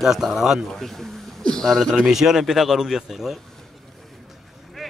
Ya está grabando. La retransmisión empieza con un 10-0, eh.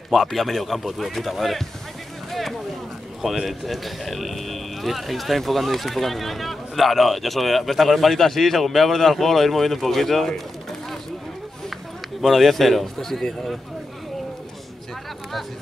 Buah, pilla medio campo, tú, de puta madre. Joder, el. ahí está enfocando y desenfocando. ¿no? No, no, yo solo. Me está con el palito así, según vea por del juego, lo voy a ir moviendo un poquito. Bueno, 10-0. Está así fijado. Sí, casi sí.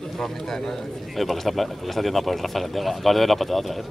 sí. Romita de nueve. Oye, ¿por qué está, por qué está tirando por el Rafa Santiago? Acabas de ver la patada otra vez.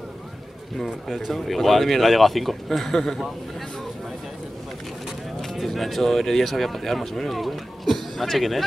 No, ¿qué ha hecho? Igual, ha llegado a 5. Pues Nacho Heredia sabía patear más o menos, creo. ¿Nacho quién es?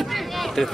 13.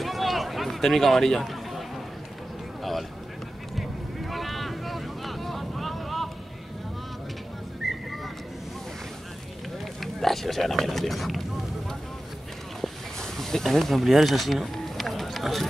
Técnica amarilla. Ah, vale. Ah, si no se gana mierda, tío. A ver, ampliar es así, ¿no? Así,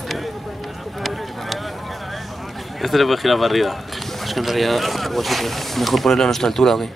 Este le puede girar para arriba. Es que en realidad, igual sí, pero mejor ponerlo a nuestra altura, ¿o qué?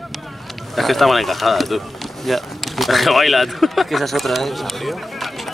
Es que está mal encajada, tú. Ya. Es que baila, tú. Es que esa es otra, ¿eh?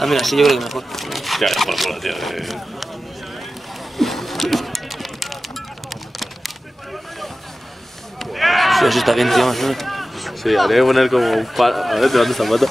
Ah, mira, sí, yo creo que mejor. Ya, por culo, tío. eh. Sí, así está bien, tío, más o menos. Sí, habría que poner como un par. A ver, te mando esta pata.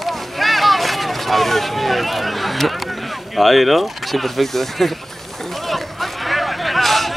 Ahí, ¿no? Sí, perfecto, ¿eh?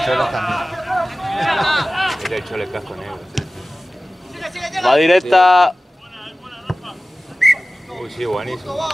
Cholos también. Le he hecho el casco negro. Va directa. Uy, sí, buenísimo.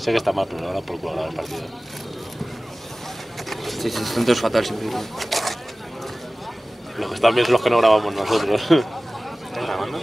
Sé que está mal, pero ahora por culo ahora el partido. Sí, sí, centro es fatal siempre. Los que están bien son los que no grabamos nosotros. ¿Estás grabando?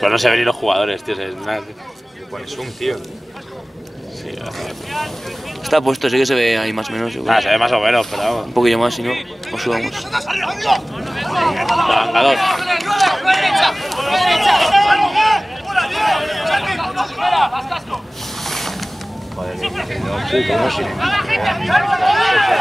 Pero no se ven ni los jugadores, tío. Le pones zoom, tío. Sí, está. Puesto, sí que se ve ahí más o menos. Ah, se ve más o menos, pero vamos. Un poquillo más, si no, os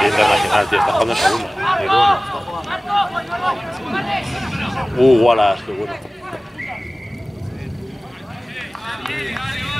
Internacional, tío. Está jugando. El uno. Uh, Wallace, qué bueno.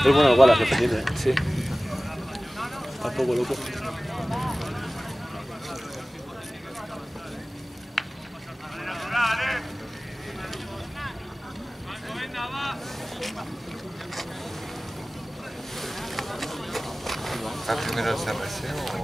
Es bueno el Wallace, defendiendo, eh. Sí. Está un poco loco. ¿Está primero el CRC o.?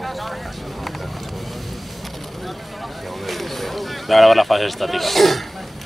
Voy a grabar las fases estáticas.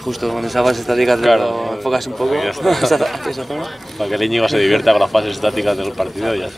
Justo cuando esa fase estática te Claro. lo enfocas un poco. Ya está. esa, esa zona. Para que el Íñigo se divierta con las fases estáticas del partido y ya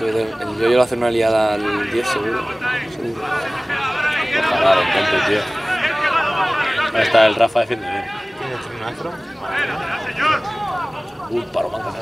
El yo lo hacer una liada al 10 seguro. Sí. Ojalá, lo tío. Ahí está el Rafa defiende bien. ¿Tiene un astro? Uh, paro manca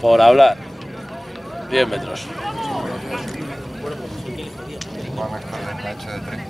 Por hablar. 10 metros. El Nacho de 3.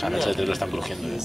Caras de tres lo están crujiendo. ¿eh?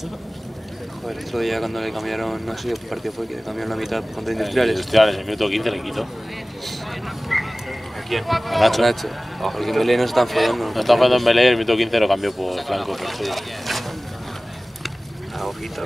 Joder, el otro día cuando le cambiaron, no sé qué partido fue, que le cambiaron la mitad contra Industriales. industriales. Industriales, en el minuto 15 le quitó. ¿A quién? A Nacho. Nacho. Porque en Belén nos están follando. No está jugando en Belén, el minuto 15 lo cambió por Franco. Por sí. A ojito.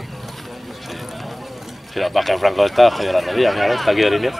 Si la pasa que Franco está jodido la rodilla, mira, está aquí de línea.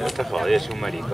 No está jodido, es un maricón.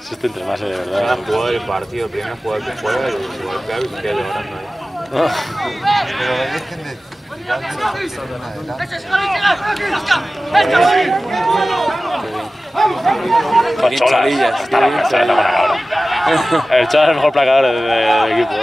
Si este entre más, eh, de verdad. jugador del partido, el primer jugador que juega, y se queda llorando ahí. Pero dejen de. Con cholillas, Está la está la. El Cholas es el mejor placador del, equipo.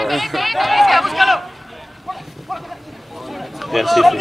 Sí, sí.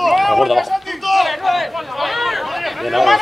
La guarda abajo. Bien, ahora.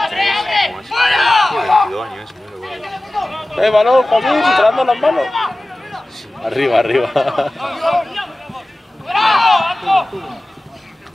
Tiene 22 años, ese, no lo ¡Eh, balón, Joaquín! ¡Tirando las manos! Arriba, arriba.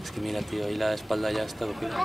Es que mira, tío, ahí la espalda ya está cogida.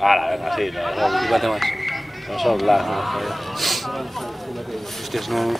Ahora, venga, sí. Y bate más. no son blancos. Hostias, no.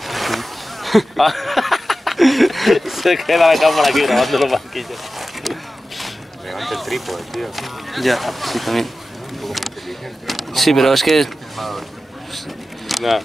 Se queda la cámara aquí grabando los banquillos. Levanta el trípode, tío. Ya, sí, también. Sí, pero es que Nada.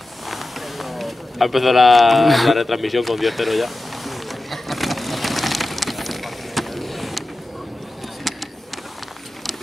Ha empezado la, la retransmisión con 10-0 ya.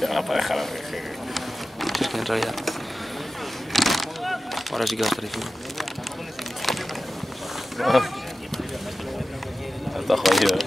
Ya, para dejar Sí, es que en realidad. Ahora sí que va a estar difícil. Está jodido. eh.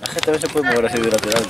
La gente a veces puede mover así de lateral.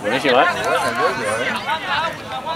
Buenísima, ¿eh?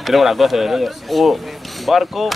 Tiene buena cosa, de verdad. Hugo, Barco.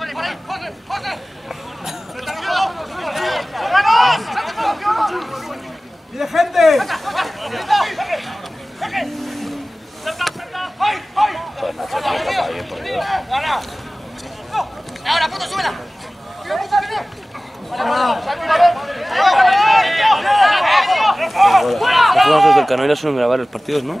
Los jugadores del Canoira suelen grabar los partidos, ¿no?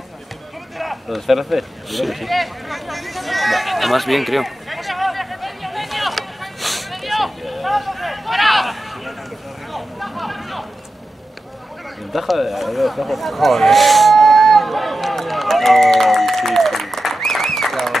¿Los CRC? Que sí. Más bien, creo. Ventaja de de- Joder. Ay, sí, sí. Claro,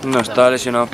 si no está lesionado.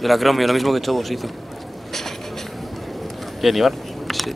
De la cromio, lo mismo que Chobos hizo. ¿Quién, Iván? Sí.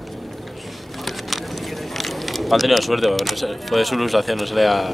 Han tenido suerte, porque fue su ilustración, no se le ha.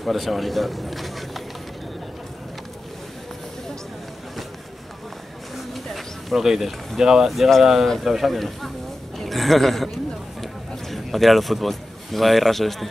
Un par de semanitas. Bueno, ¿qué dices? ¿Llega, llega al travesaño o no? Va a tirar el fútbol. Me va a ir raso este.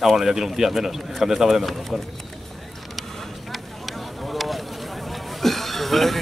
Ah, bueno, ya tiene un tío al menos. Es que antes estaba batiendo con los cuernos.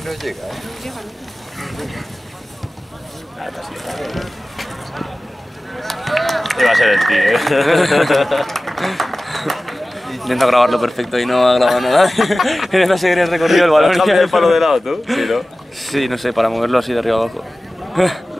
No llega, ¿eh? Iba a ser el tío, ¿eh? Intenta grabarlo perfecto y no ha grabado nada. Intenta seguir el recorrido del balón. ¿Has cambiado el palo de lado tú? Sí, ¿no? Sí, no sé, para moverlo así de arriba abajo.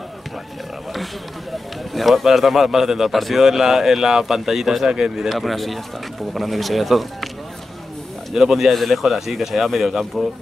Para estar más, más atento al partido en la, en la pantallita esa que en Voy directo. a poner tío. así, ya está. Un poco grande que se vea todo. Yo lo pondría desde lejos así, que se vea medio campo.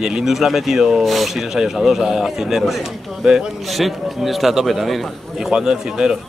Y el Indus le ha metido 6 ensayos a 2 a Cisneros. Ve, Sí, está a tope también. ¿eh? y jugando en Cisneros.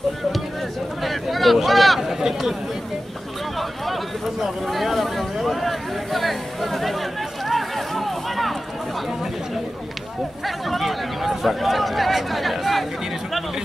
Sale.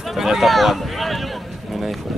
También está jugando. No hay nadie fuera.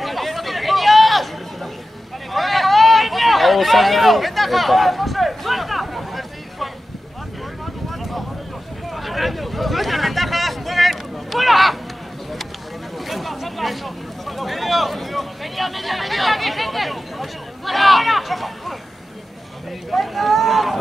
Vamos, Sandro.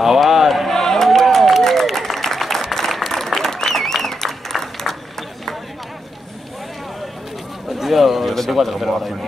Avanza. Tío, el 24 0 ahora mismo.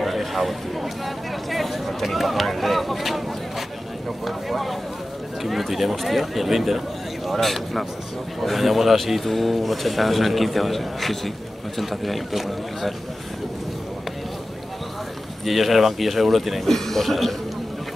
No tenía ni cojones de... ¿Qué minuto iremos, tío? Y el 20, ¿no? Ahora, No, Pues vayamos así tú un 80. estamos en el tú, 15 ¿no? o así. Sí, sí. 80 hacia ahí, pero por ahí. a ver. Y ellos en el banquillo seguro tienen cosas, ¿eh?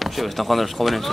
Sí, pero están jugando los jóvenes. ¿eh?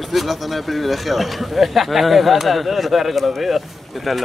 Esta es la zona de privilegiados. ¿Qué pasa? No lo he reconocido. ¿Qué tal,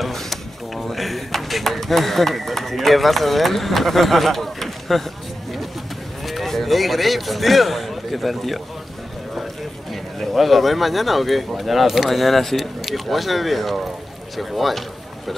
Lama? ¿Qué pasa, ven? ¡Ey, Grapes, tío! ¿Qué tal, tío? ¿Lo veis mañana o qué? Mañana a las 8. Mañana sí. ¿Y jugáis el día? Si jugáis.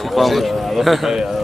Jugamos. que sí. A las 12 y media, a las-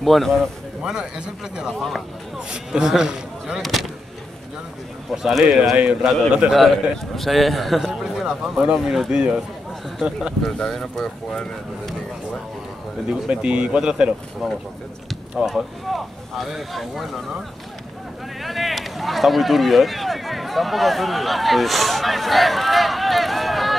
Bueno, Bueno, es el precio de la fama. Yo lo entiendo. Yo lo entiendo. Por salir ahí un rato, no te o sea, Es el precio de la fama. Unos minutillos. Pero también no puedes jugar en donde tiene que jugar. 24-0. Vamos. Abajo, eh. A ver, qué bueno, ¿no? Está muy turbio, eh. Está un poco turbio.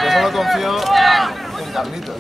Yo solo confío en Carlitos.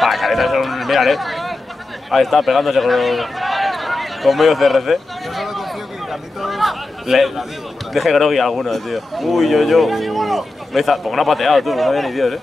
Ah, Caleta es un. Mírale. Ahí está, pegándose con, con medio CRC. Yo solo Carlitos. Le, deje groggy a alguno, tío. Uy, yo, yo. Me porque no ha pateado, tú, no había ni Dios, eh.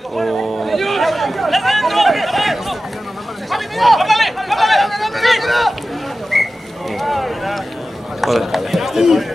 joder.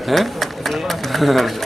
¿Eh?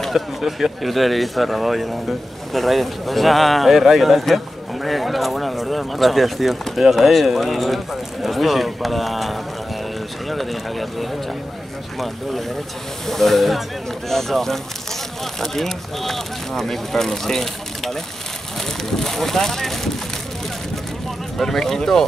Raider. Eh, Ray, ¿qué tal, tío? Hombre, enhorabuena a los dos, macho. Gracias, tío. El Esto Wisi. para, para el señor que tienes aquí a tu derecha. Bueno, doble derecha. Doble derecho. Brazo. ¿A ti? No, a mí, Carlos. Sí. ¿Vale? ¿Cómo estás? Bermejito.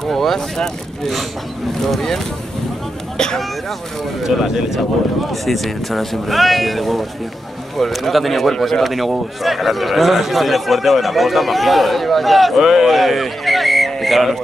¿cómo vas? ¿Todo bien? ¿Volverás o no volverás? Cholas, él echa huevo. Sí, sí, Chola siempre de huevos, tío. ¿Volverás Nunca ha tenido cuerpo, siempre ha tenido huevos. Estoy de fuerte porque tampoco está bajito, eh. ¡Uy! Los-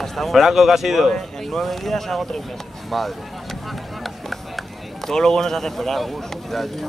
Pues. Franco, ¿qué ha sido? En nueve días hago tres meses. Madre. Todo lo bueno se hace esperar, Gus. Ya, ya.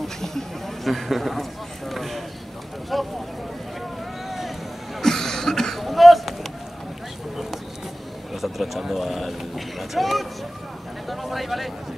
Lo están tronchando al Nacho.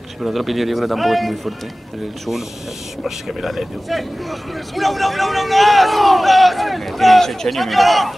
Sí, pero otro pillo yo creo que tampoco es muy fuerte. ¿eh? El su uno. Pues que mírale, tío. Tiene 18 años, mira.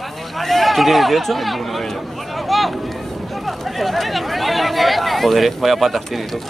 ¿Quién tiene 18? Joder, eh, vaya patas tiene y todo.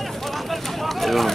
El uno.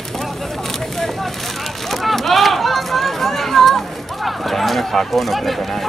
Hermano Jacón o Platonal.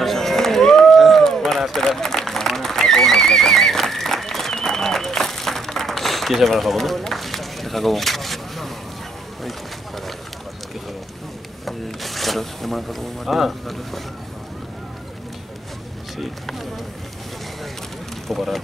Rosa. Buenas, ¿qué tal? Hermano Jacón o Platonal. ¿Quién se llama el Facundo? De Jacobo. Ahí. El Carlos, hermano Jacobo Martín. Ah. Sí. Un poco raro.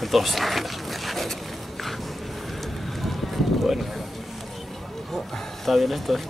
En todos sitios. Bueno. Está bien esto, eh.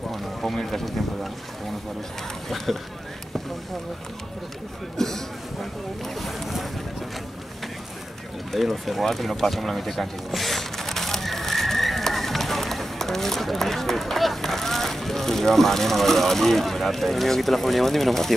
Bueno, pongo el caso tiempo ya. Tengo unos varios. Ahí no sé. Igual que no pasamos la mitad de cancha. Yo voy a Valladolid y me la El mío quito la familia Mati y menos Mati,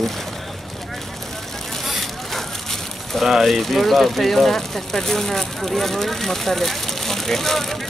güey. Estará ahí, pim, Solo te pam. una, te has perdido unas judías hoy mortales ¿Con qué?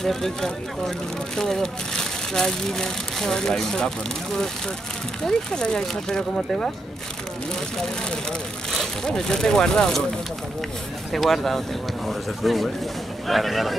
de rica, con todo. Gallinas, Hay un chorizo, tapo, ¿no? Yo dije la Yaisa, pero ¿cómo te vas? Bueno, yo te he guardado. Te he guardado, te he guardado. Ahora es el club, eh. Claro, claro.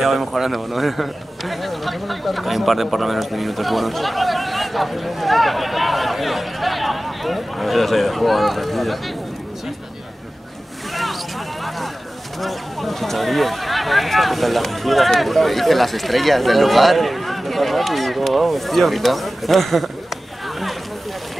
Ya voy mejorando, por lo menos. Hay un par de por lo menos de minutos buenos. A ver si se de juego a los Me dicen las estrellas del lugar. Tío. ¿Qué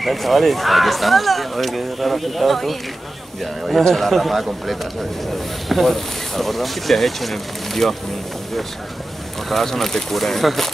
tal, chavales? Aquí estamos. Oye, qué raro has tú. Ya me voy a echar la rapada completa, ¿sabes? ¿Qué te has hecho en el... Dios mío, Dios. Ojalá eso no te cure. ¿eh?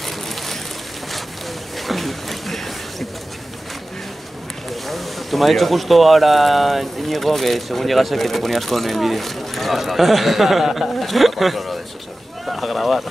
Tú me has dicho justo ahora, Íñigo, que según llegase que te ponías con el vídeo. No controlo de eso, ¿sabes? A grabar.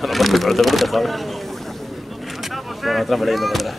No, no, pero te preguntes, Javi. Bueno, otra me para atrás.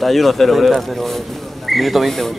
31-0, creo. Minuto 20, güey.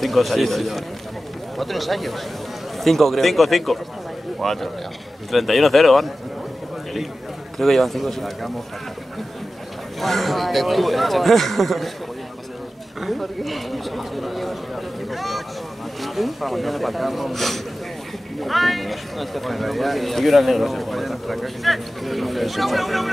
5 ensayos. ¿Cuatro ensayos? 5 creo. 5, 5. 4. 31-0 van. Creo que llevan 5, sí.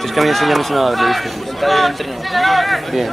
Es que a mí eso ya me suena de. Bien.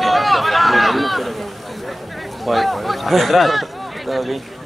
Todo bien.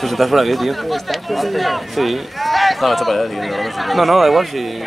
Pues estás por aquí, tío. Sí. No, para allá, quieres, no, No, da igual si.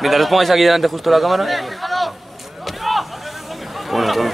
Mientras os pongáis aquí delante justo la cámara. Bueno, toma.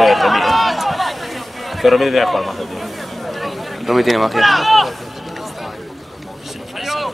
Eh, Romy, eh. Que Romy tiene más, tío. Romy tiene magia.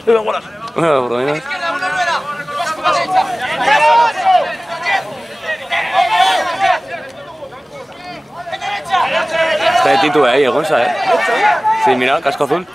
Bueno, por lo menos. Está de titube ahí, Gonza, eh. Sí, mira, casco azul.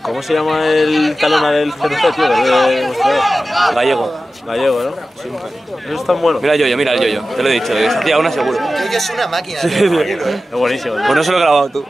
¿Cómo se llama el talona del CRC, tío? De Gallego. gallego, ¿no? Sí. Eso es tan bueno. Mira el yoyo, mira el yoyo. Te lo he dicho, que se hacía una seguro. Yo es una máquina. Es buenísimo, tío. Pues no se lo he grabado tú.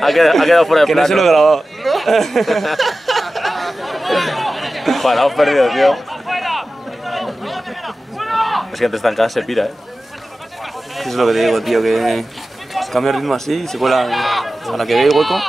Ha quedado, ha quedado fuera de que no plano. se lo he grabado. Joder, hemos perdido, tío. Es que antes tan casa se pira, ¿eh? Eso es lo que te digo, tío, que cambia el ritmo así y se cuela a la que ve hueco.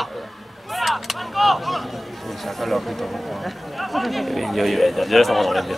Qué bien, yo, yo. Yo, yo estamos bien, tío.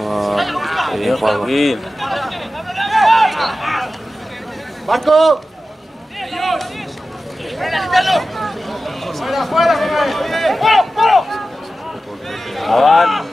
Ah, qué bien jugado. ¡Marco! Avan.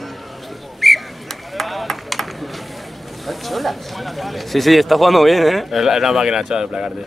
Sí, sí, está jugando bien, ¿eh? Es la- es una máquina hecha de placar, tío.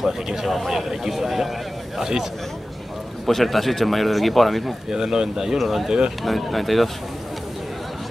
Joder, ¿quién se llama mayor del equipo, tío? Así. Puede ser Tasic el mayor del equipo ahora mismo. Y es del 91, 92. Noven- 92.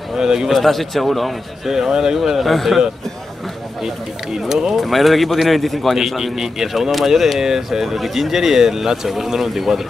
El mayor del equipo Es es Tasic seguro, vamos. Sí, el mayor del equipo es del 92. Y, y, y luego... El mayor del equipo tiene 25 años Y, el segundo mayor es el Ginger y el Nacho, que son del 94.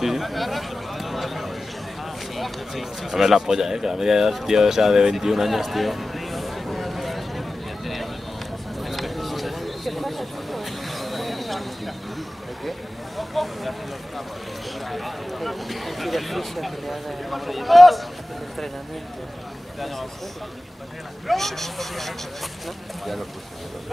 Sí, sí. La polla, eh, que la media edad, tío, sea de 21 años, tío.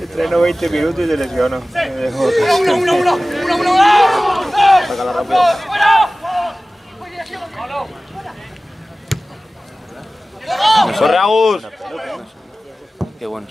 Entreno 20 minutos y te lesiono. ¡Corre, Agus! Qué bueno.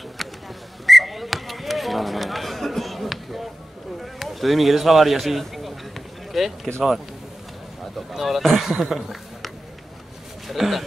Tú dime, ¿quieres grabar y así? ¿Qué? ¿Quieres grabar? No,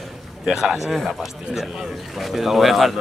así, capaz, tío. sí. Lo voy a dejar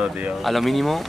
a lo mínimo.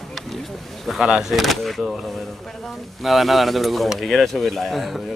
Déjala así, sobre todo, más o menos. Nada, nada, no te preocupes. Como si quieres subirla ya, yo que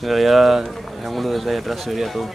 que en realidad el ángulo desde ahí atrás se vería todo.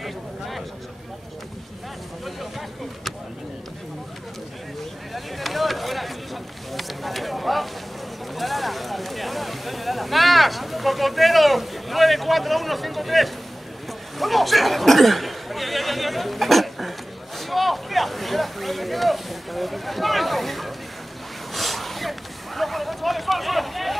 Más, Cocotero, 94153.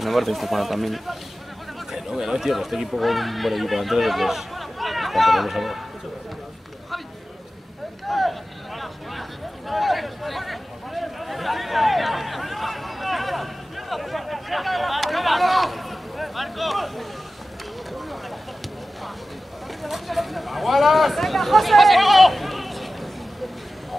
Una parte está para también. Que no, que tío, este equipo con un buen equipo antes de los.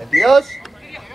¡En Dios!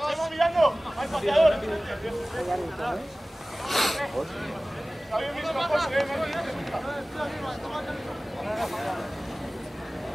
¡Estamos mirando! ¡Ay, paseador! 22.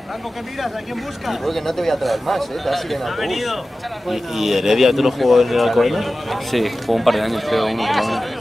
Franco, ¿qué miras? ¿A quién buscas? Creo que no te voy a traer más, ¿eh? Te vas a ir en autobús. ¿Y, ¿Y Heredia tú lo jugó en el Alcoena? Sí, jugó un par de años, creo, uno. Uno.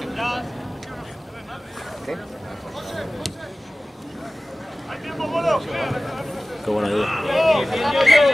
Buena idea.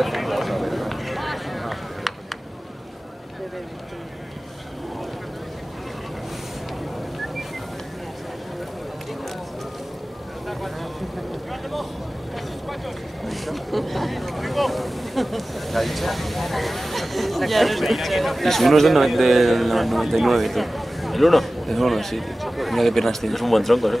Y su uno es del, noven- del 99, tío. ¿El 1? Es uno, sí, tío. Mira qué piernas tiene. Es un buen tronco, ¿eh?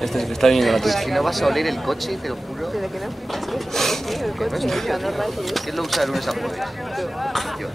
Este es el que está viniendo la Es Twitch. que no vas a oler el coche, te lo juro. ¿Quién lo usa de lunes a jueves? Yo.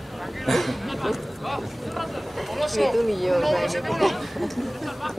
Ni tú ni yo, o sea, Ya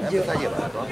empieza a llevar, ¿no?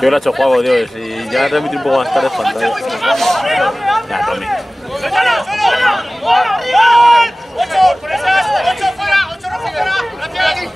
Qué hora ha hecho juego, Dios. Y ya remitir un poco más tarde pantalla. Ya, Tommy. ¡Ocho! ¡Presas! ¡Ocho fuera! ¡Ocho rojo fuera! ¡Gracias!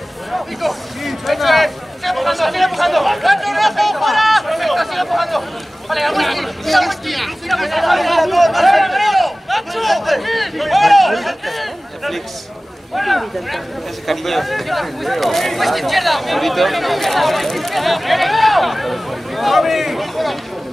¡Nico! ¡Eso es! ¡Sigue empujando! ¡Sigue empujando! ¡Ocho rojo fuera! ¡Perfecto! ¡Sigue empujando! ¡Vale,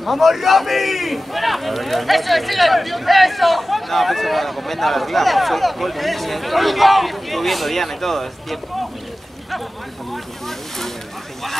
vamos aquí! ¡Eso es! ¡Sigue! ¡Eso! No, pues eso con venda verla, soy golpe, estoy viendo Diana y todo, es tiempo.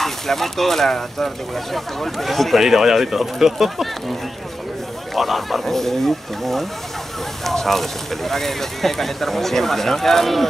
Se inflamó toda la, toda la articulación, este golpe. Un pelito, vaya ahorita. Hola, Marco. Cansado de ser feliz. Ahora que lo tenía que calentar mucho, siempre, ¿no? masajearlo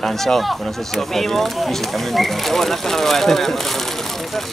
Cansado, pero no sé si Lo está mismo. físicamente. Pero bueno, eso no me va a detener, no te preocupes.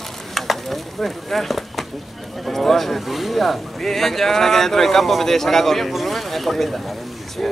Bien, O sea que dentro del campo me tengo que sacar con una escopeta.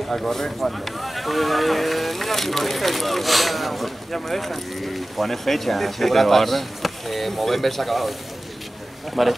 A correr cuando. Y pone fecha, así que lo agarra. Eh, Movember se ha acabado. Vale.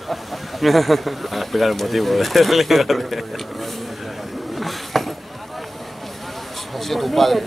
A explicar el motivo lío. Ha sido tu padre.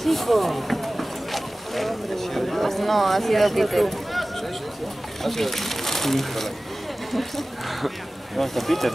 Pues no, ha sido Peter. ¿Dónde está Peter?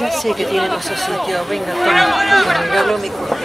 Ya sé que tienen esos sitios. Venga, toma. Regalo mi cuerpo.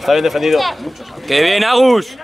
Está bien defendido. ¡Qué bien, Agus!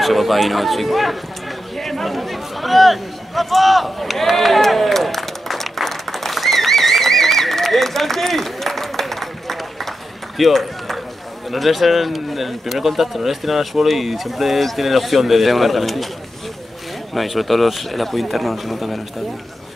Ese ahí no, chico. Tío, no les en el primer contacto, no les tiran al suelo y siempre tienen la opción de descargar. No, y sobre todo los, el apoyo interno se nota que no está, tío.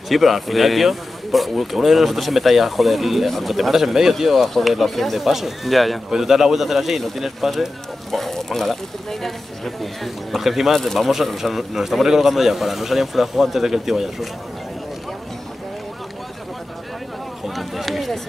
Sí, pero al final, tío, por- que uno de nosotros se meta ahí a joder, aunque te metas en medio, tío, a joder la opción de pase. Ya, ya. Pues tú te das la vuelta a hacer así y no tienes pase, pues mángala. Pues que encima vamos, a- o sea, nos estamos recolocando ya para no salir en fuera de juego antes de que el tío vaya al suelo. Joder, 36.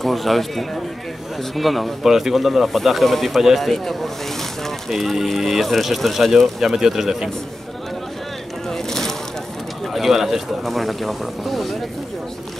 ¿Cómo lo sabes, tío? ¿Qué estás contando? Pues estoy contando las patadas que metí falla este y este es el sexto ensayo, ya ha metido 3 de 5. Aquí va la sexta, Voy a poner aquí abajo la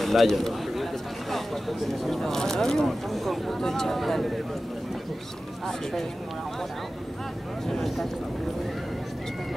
el Layo. Claro. No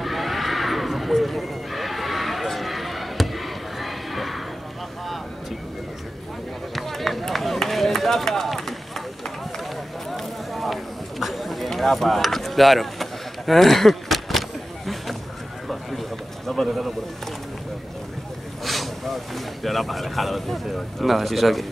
para dejarlo por Tío, no para dejarlo, tío. Nada, si saque.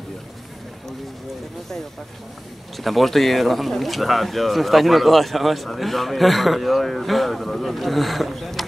Si tampoco estoy grabando mucho. Nah, tío, Me está yendo no, todas, además. Y.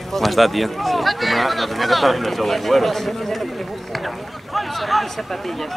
¿Cómo está, tío? No no tenía que estar haciendo show en güero. Mis zapatillas.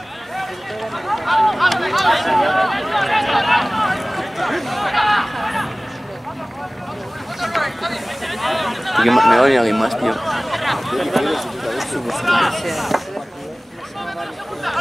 Me va a venir alguien más, tío.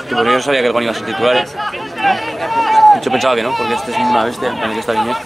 Que porque yo no sabía que el Juan iba a ser titulares. De hecho pensaba que no, porque este es una bestia, en el que está Liniers.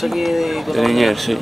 De Liniers, sí.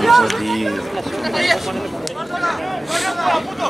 Ese tío.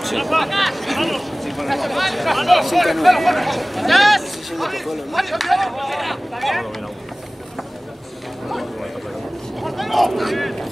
Sí.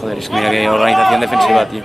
Joder, es que mira qué organización defensiva, tío.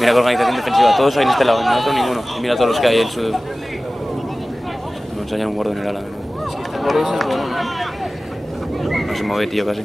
Mira qué organización defensiva. Todos ahí en este lado, el otro ninguno. Y mira todos los que hay en su... No enseñan un gordo en el ala. ¿no? No se mueve, tío, casi.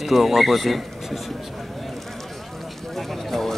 Estuvo guapo, tío. Sí, sí.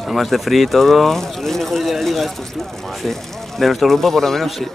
Además de free y todo. Son los mejores de la liga estos, tú. Sí. De nuestro grupo por lo menos sí.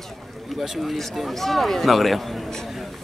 Y va a subir este. No creo.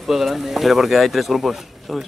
Fue grande, ¿eh? Pero porque hay tres grupos, ¿sabes?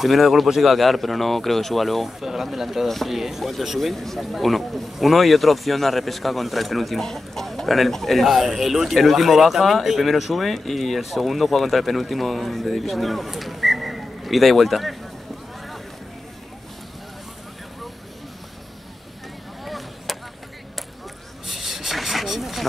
Primero de grupo sí que va a quedar, pero no creo que suba luego. Fue grande la entrada free, ¿eh? ¿Cuántos suben? Uno. Uno y otra opción a repesca contra el penúltimo. Pero en el, el, Ah, el último el último baja el primero sube y el segundo juega contra el penúltimo de división de. Ida y vuelta.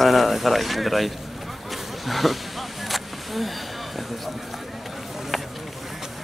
Nada, nada, dejar ahí, no te rayes.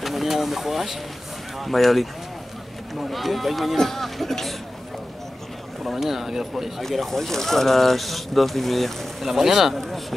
¿Y mañana dónde juegas? Valladolid. ¿Vais mañana? Por la mañana, ¿a qué hora jugáis? ¿A qué hora jugáis? A las doce y media. ¿De la mañana?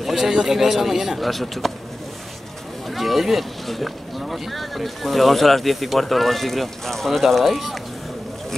¿Jugáis a las doce y media de la mañana? A las ocho. ¿Llegáis bien? Llegamos a las diez y cuarto o algo así, creo. ¿Cuándo tardáis?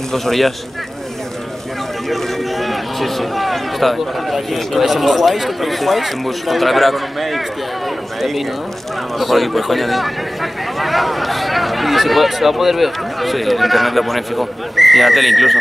Dos orillas. Sí, sí. Está bien. ¿Contra quién jugáis? ¿Contra quién jugáis? En bus contra el Brac. Está bien, ¿no? Mejor equipo de España, tío. ¿Y se, puede- se va a poder ver? Sí, en internet lo pone fijo. Y en la tele incluso.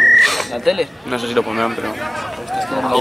¿La tele? No sé si lo pondrán, pero.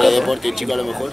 Teledeporte, chico, a lo mejor.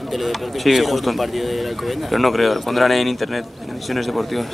En Teledeporte Sí, justo. un partido de la Alcobendas. Pero no creo, lo pondrán en internet, en emisiones deportivas.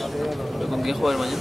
¿Pero ¿Con quién jugáis mañana?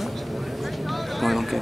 ¿Cómo con qué?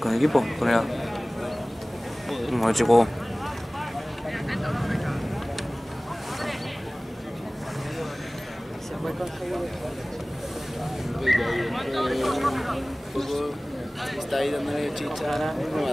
¿Con equipo? Con el. No, chico. Está ahí dándole chicha ahora mismo a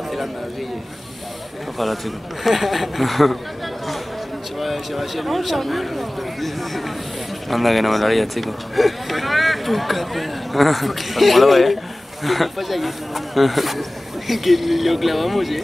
Zelanda, al Guille. Ojalá, chico. Se va, a ser un. Anda que no me lo haría, chico. Lo ve, ¿eh? ¿Qué pasa aquí? que lo clavamos, ¿eh?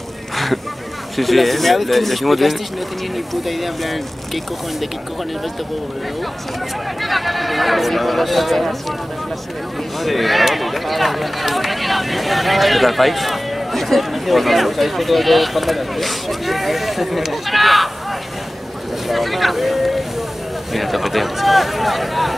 Sí, sí, la ¿eh? primera vez Le- que me decimos bien. no tenía ni puta idea, en plan, ¿qué cojones, ¿de qué cojones va este juego? ¿Qué tal, país? Mira, tapeteo.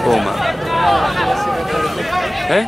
Toma. ¿Eh?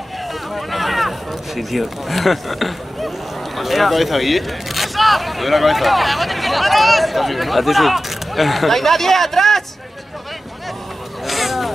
Sí, tío. la cabeza, Guille? ¿Te doy la cabeza? A ti sí. ¡No hay nadie atrás!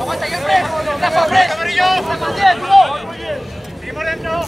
¡Aguanta, yo ¡Rafa, Fred! ¡Camarillo! ¡Seguimos dentro!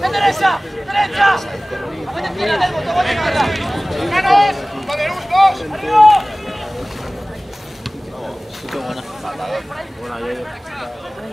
¡Ven derecha! ¡Derecha! ¡Aguanta, tira del botón, aguanta, izquierda! ¡Manos! ¡Poderus, dos! ¡Arriba!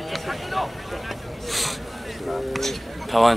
Estaban,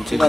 chico.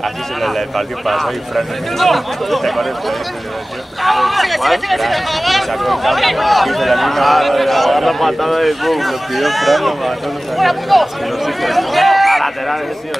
Así se le el partido para salir freno. Te conecto, ¡Sigue, sigue, sigue! sigue! Dice la misma, agarra la patada y boom, lo pidió freno, mató los hizo a laterales, tío.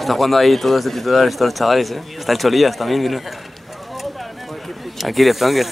Está jugando ahí todos de titulares, todos los chavales, ¿eh? Está el Cholillas también, mira. Aquí de flanker.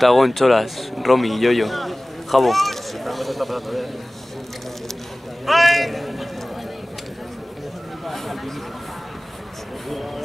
Tagón, Cholas, Romy, Yoyo, Jabo.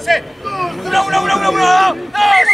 ¡Sí! ¡Uno, uno, uno, uno, uno! ¡Dos!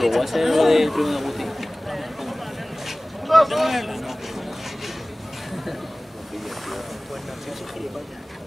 Luego va a ser lo del primo de Guti.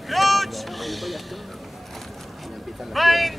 ¡Luch! ¡Main!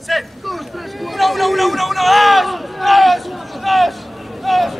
¡Sí! ¡Uno, uno, uno, uno, uno! ¡Dos! ¡Dos! ¡Dos!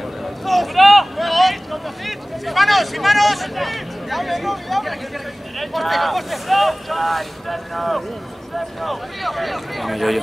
¡Dos! ¡Dos! ¡Sin manos! ¡Sin manos! Bueno, Yoyo.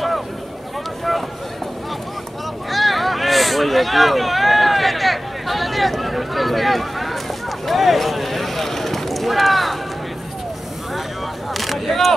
¡Frío, frío,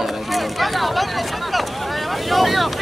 Rafa! ¡Baja! ¡Frío!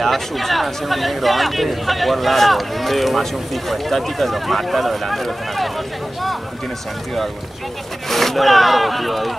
La ASU usan hacer un negro antes de jugar largo, de una formación fijo, estática, y los mata, los delanteros están haciendo. No tiene sentido algo. Un largo, largo, tío, ahí.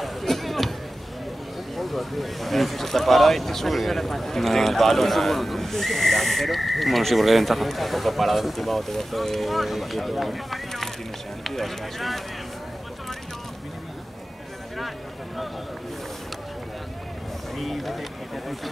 Se está parado y te sube el balón. Bueno, sí, porque hay ventaja. Tampoco parado encima o te coge quieto. No tiene sentido. Así, así.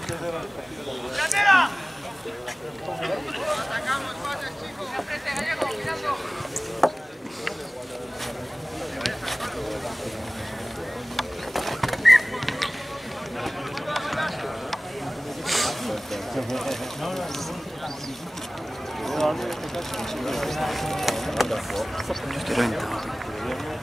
Estoy reventado. No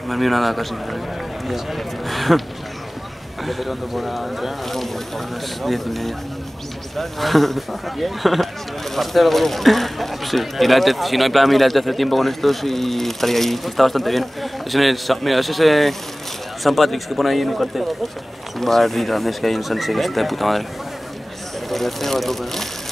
me olvido nada casi. ¿Qué te cuento por entrenar? Unas diez y media. Parte del volumen. Sí, si no hay plan ir al tercer tiempo con estos y estaría ahí, está bastante bien. Es en el, Sa- mira, es ese San Patrick's que pone ahí en un cartel. Es un bar irlandés que hay en Sanse que está de puta madre.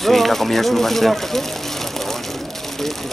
Sí, la comida es un mantel.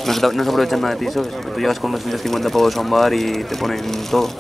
No se, no se aprovechan nada de ti, ¿sabes? Tú llegas con 250 pavos a un bar y te ponen todo.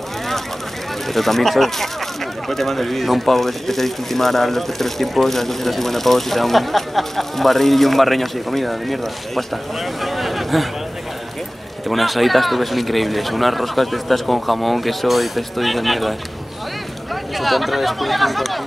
Pero también, ¿sabes? Después te mando el vídeo. No un pavo que es especialista en timar a los terceros tiempos, a los 250 pavos y te da un, un barril y un barreño así de comida, de mierda, pasta. Te ponen asaditas tú que son increíbles, unas roscas de estas con jamón, queso y pesto y esas mierdas. Entra después de un partido.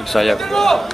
El Sayak. Bueno,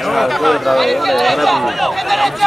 bueno, vamos Ay, sí,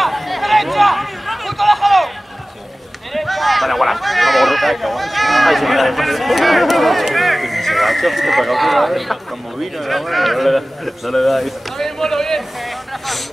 otra vez, como vino, ¿no? No le da- no le da ahí.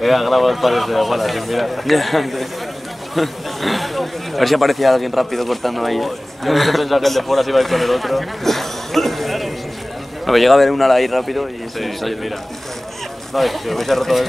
Era graba el pares de bola, sin mirar. A ver si aparecía alguien rápido cortando ahí. ¿eh? Yo hubiese pensado que el de fuera se iba a ir con el otro. A ver, llega a ver una ahí rápido y Sí, sí, mira. No, es que hubiese roto el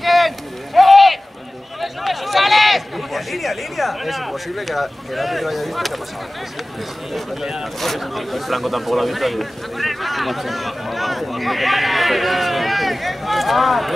¡Bien! ¡Eh! ¡Sales! Línea, línea. Es imposible que, que el árbitro haya visto qué ha pasado. El Franco tampoco lo ha visto.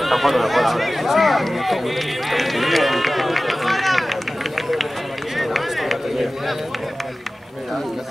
Está jugando ahora.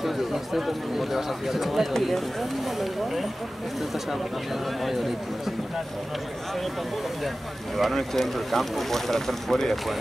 El balón esté dentro del campo, puede estar hasta fuera y después.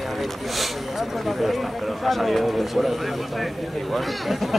Pero ha salido de fuera. Igual.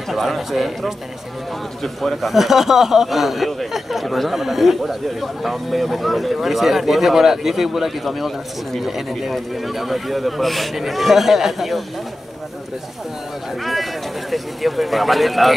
Si el balón esté dentro, aunque tú estés fuera, que. ¿Qué pasa? Medio Dice, por, a- dice por aquí tu amigo que no estás en, el level. Ya metido de fuera para Este sitio cabeza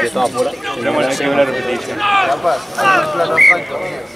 estaba fuera. Que repetición.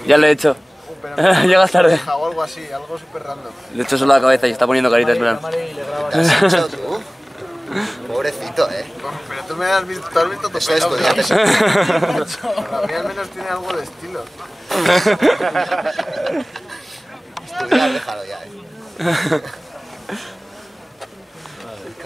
Ya lo he hecho. Llegas tarde. O algo así, algo súper random. Le he hecho solo la cabeza y está poniendo caritas, verán. ¿Qué has hecho tú? Pobrecito, eh. Pero tú me has visto, tú has visto tu Eso estudiante. A mí al menos tiene algo de estilo. Estudiar, déjalo ya, eh.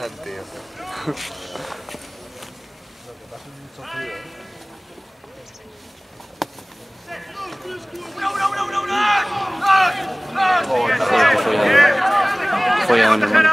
Can, tío. Follado, hermano.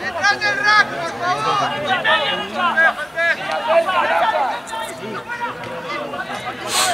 ¡Detrás del rack, por favor!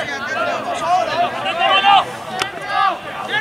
El torneo está echando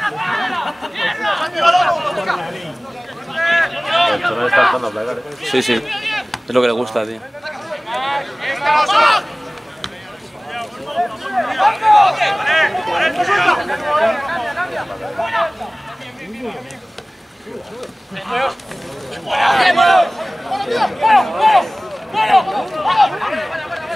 a plegar, eh. Sí, sí. Es lo que le gusta, tío.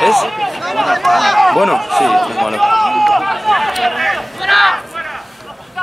¿Es? Bueno, sí, es malo.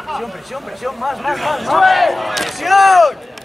Presión, presión, presión, más, más, más. más. ¡Presión!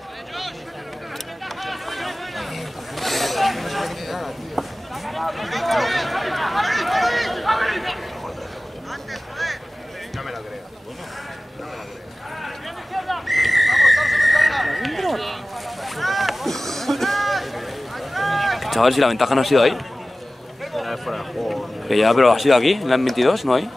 Chaval, si la ventaja no ha sido ahí. Vez fuera de juego. Que ya, pero ha sido aquí, en la 22, ¿no hay?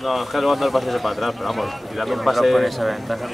No, es que luego no el pase ese para atrás, pero vamos, tirando un pase. por esa ventaja.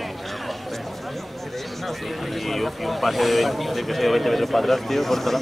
Y, y un pase de 20, de que sea de 20 metros para atrás, tío, pasa,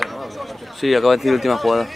¿no? Sí, acaba de decir última jugada.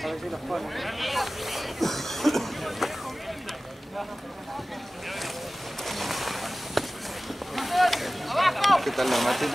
¿Qué tal la mate?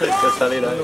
Hay que salir ahí.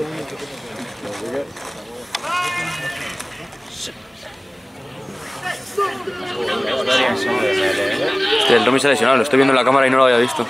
El Romy se ha lesionado, lo estoy viendo en la cámara y no lo había visto.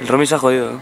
El Romy se ha jodido. ¿eh?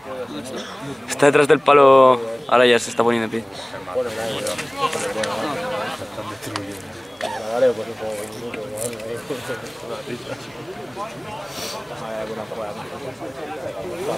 Está detrás del palo, ahora ya se está poniendo de pie. Vale, pues un poco un minuto, ¿vale? Una pista. Hay alguna jugada más.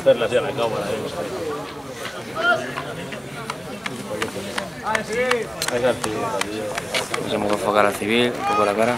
Para hacerle así a la cámara, ¿eh? Que enfocar al civil, un poco la cara.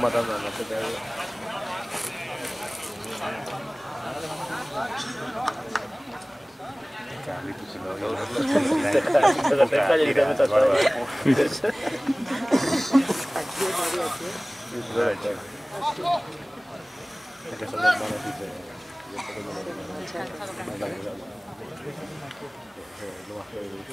Me están matando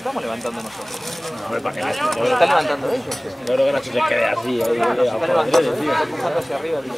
Estamos levantando nosotros. Hombre, para que Nacho... Lo están levantando ellos. Yo creo que Nacho se quede así, ahí, ahí, Están levantando. Están empujando hacia arriba. tío.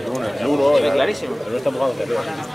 El uno, el uno, Se ve clarísimo. El uno está empujando hacia arriba. ¡Piernas,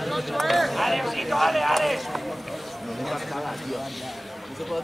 No, pero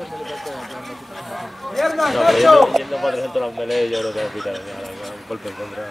Nacho! yendo, yendo para 300 la melee, yo creo que ahora, un golpe en contra.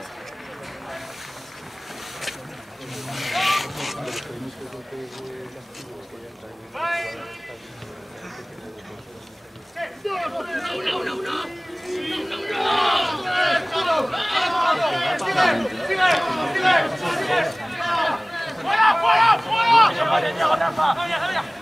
Nada. No ha sido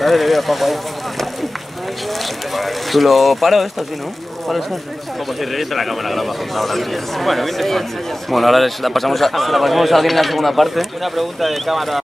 Dale, le veo a Paco ahí. ¿Tú lo paro esto, sí, no? Paro esto. Como si revienta la cámara graba ahora. Bueno, bien Bueno, ahora se la pasamos a, se la pasamos a alguien en la segunda parte. Una pregunta de cámara.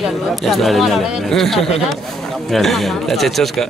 Ya está, dale, dale. La chechosca.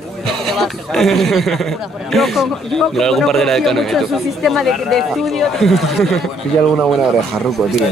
Yo, con, yo Mira, algún par de la de Cano, mucho su sistema de, de estudio. Pilla alguna buena oreja, Ruco, tío.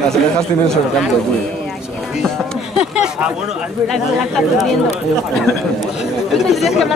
Las orejas tienen su encanto, tío.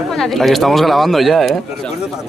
Con Adrián. Aquí estamos grabando ya, ¿eh?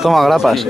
Toma grapas.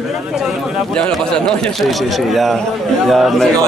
Ya me lo pasas, ¿no? Sí, sí, sí, ya. Ya me. No.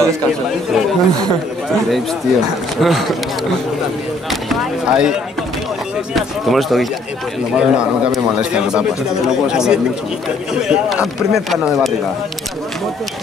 Grapes, tío. Hay. ¿Te molesto aquí? No, nunca me molesta, no tapas. No puedes hablar mucho. Ah, primer plano de barriga.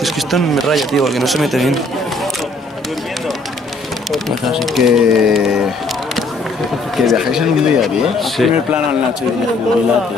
Es que esto me raya, tío, porque no se mete bien. Así que... Que viajáis en un día, tío. Sí. Primer plano al Nacho y dile jubilate.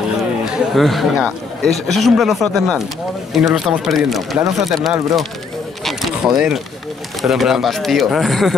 Venga, es- eso es un plano fraternal. Y nos lo estamos perdiendo. Plano fraternal, bro. Joder. Perdón, perdón. Tío.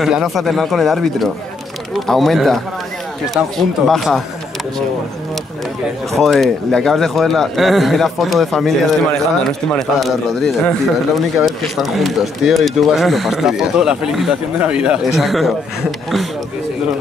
Plano fraternal con el árbitro. Aumenta. Que están juntos. Baja. Joder, le acabas de joder la, la primera foto de familia no estoy de manejando, no estoy manejando. Para los Rodríguez, tío. Es la única vez que están juntos, tío, y tú vas y lo La fastidias. foto, la felicitación de Navidad. Exacto.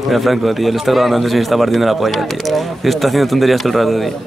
Mira, Franco, tío, le está grabando antes y me está partiendo la polla, tío. Está haciendo tonterías todo el rato, tío.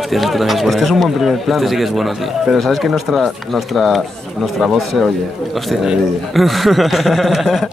Hostia, esto también es bueno. Este es un buen primer plano. Este sí que es bueno, tío. Pero sabes que nuestra, nuestra, nuestra voz se oye. Hostia.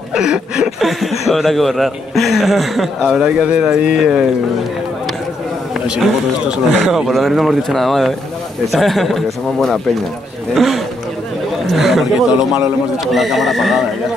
Habrá que borrar. Habrá que hacer ahí el... Si luego todo esto solo lo No, por lo menos no hemos dicho nada malo, eh. Exacto, porque somos buena peña. ¿eh? Porque todo lo malo lo hemos dicho con la cámara apagada. ¿eh?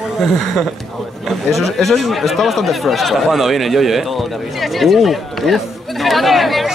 Eso, es- eso es- está bastante fresco. Está jugando bien el yoyo, eh. Uh, uf.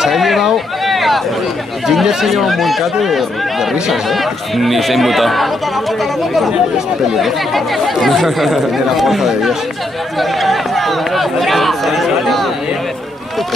Se ha llevado... Ginger se lleva un buen cate de, de risas, ¿eh? Ni se ha inmutado. Es peligroso. Tiene la fuerza de Dios.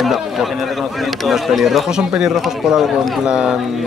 No, por- los pelirrojos son pelirrojos por algo en plan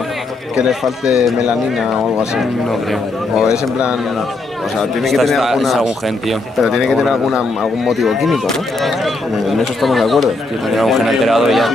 que les falte melanina o algo así. No creo. O es en plan, o sea, tiene que tener está- alguna, Es algún gen, tío. pero tiene que tener alguna, algún motivo químico, ¿no? En eso estamos de acuerdo. Tener un gen alterado y ya.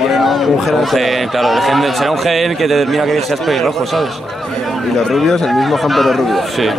Un gen Un gen, claro, el gen de- será un gen que determina que seas pelirrojo, ¿sabes? Y los rubios, el mismo gen pero rubio. Sí.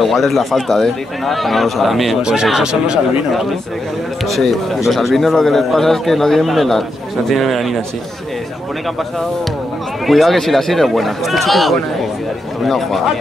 O igual es la falta de. No lo sabemos. También, pues Esos son los albinos, ¿no? Sí, los albinos lo que les pasa es que no tienen melanina. No tiene melanina, sí. Se supone que han pasado. Cuidado que si la sigue es buena. No juega.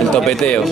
El topeteo.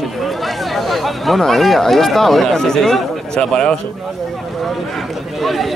Bueno, ahí, ahí ha estado, ¿eh? Sí, sí, sí. Se la ha parado.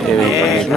Qué bien.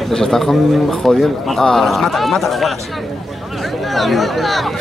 Es Les están jod- jodiendo. Ah. Mátalo, mátalo, Wallace.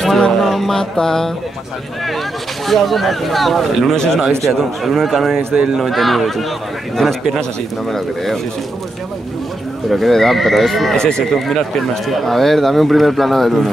Bueno, mata. El 1 ese es una bestia, tú. El 1 del canal es del 99, tú. Tiene unas piernas así. No me lo creo. Pero qué le dan, pero es. Es ese, tú. Mira las piernas, tío. A ver, dame un primer plano del 1.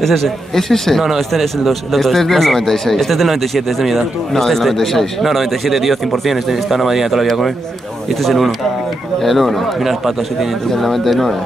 Es ese. ¿Es ese? No, no, este es el 2. El Este es del más- 96. Este es del 97, es de mi edad. No, este, del este. 96. No, 97, tío, 100%. Este está en la madrina toda la vida con él. Y este es el 1. El 1. Mira las patas que tiene. tú. Del 99.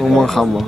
Un buen jambo.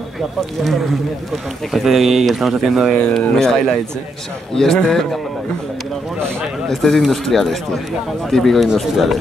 Parece que estamos haciendo el, los Mira. highlights, eh. Y este. Este es industriales, tío. Típico industriales.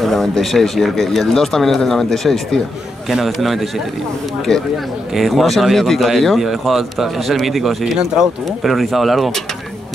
Del 96. Y el, que, y el 2 también es del 96, tío. Que no, que es del 97, tío. ¿Qué? Que he ¿No jugado es el todavía mítico, contra tío? él, tío. He jugado Es el mítico, sí. ¿Quién ha entrado tú? Pero rizado largo.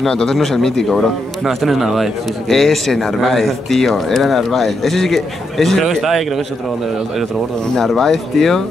No, entonces no es el mítico, bro. No, este no es Narváez. Sí, sí, que- Ese Narváez, tío. Era Narváez. Ese sí que. Ese Creo que está, eh. Creo que es otro, el otro gordo, ¿no? Narváez, tío.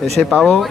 Ese pavo.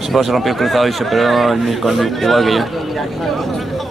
Ese pavo se rompió el cruzado y se operó el- con, igual que yo.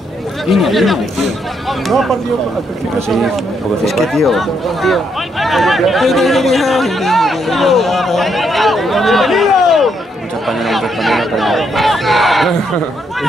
Así, poco Es que, tío. Mucha española, mucha española, pero...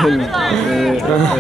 El,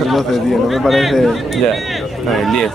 el 12, tío. No me parece. Ya, no, el 10.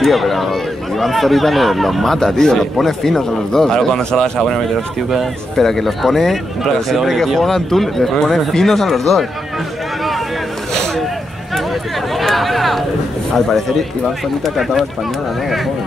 Tío, pero Iván Zorita los, los mata, tío. Los pone finos a los dos. Ahora ¿eh? cuando salga esa buena meter hostiucas... Pero que los pone. pero siempre que tío. juegan tú, les pone finos a los dos. Al parecer Iván Zorita cantaba española, ¿no? Joven.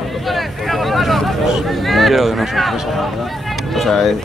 Yo creo que no, sorpresa, la verdad. O sea, es.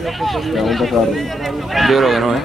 Pregunta claro. Yo creo que no, ¿eh?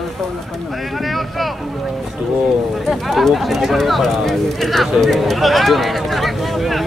Tuvo, tuvo convocado para el concurso de formación.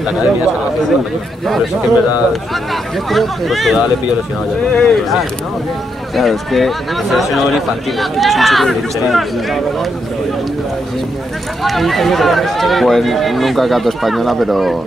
La academia se lo Pero sí que en verdad, su- pues le pilló lesionado ya. Claro, es que. Se lesionó en infantil. Es un chico de cristal. Pues nunca cato española, pero.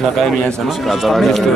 La academia esa, ¿no? Cato la academia.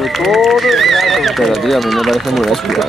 Ahí también. Pero, tío, a mí me parece muy bestia.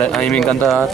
¿eh? A mí me encanta...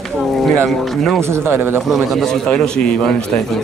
Mira, no me gusta el tablero, pero te juro que me encantan los tableros y van en esta edición.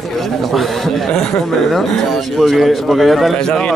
Hombre, ¿no? Porque, porque ya han Es alguien,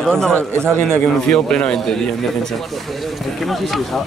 es- alguien de que me fío plenamente, tío, en defensa. Es que no sé si esa-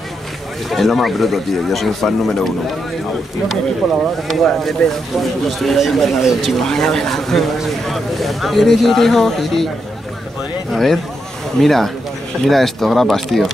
Es lo más bruto, tío. Yo soy un fan número uno. A ver, mira, mira esto, grapas, tío.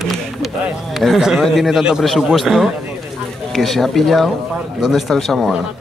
El canoe tiene tanto presupuesto que se ha pillado. ¿Dónde está el Samoa?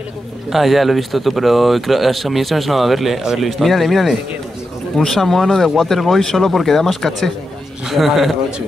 Ah, ya lo he visto tú, pero creo, a mí se me sonaba haberle, haberle visto Mírale, antes. mírale. Un samoano de Waterboy solo porque da más caché. Se llama Derroche.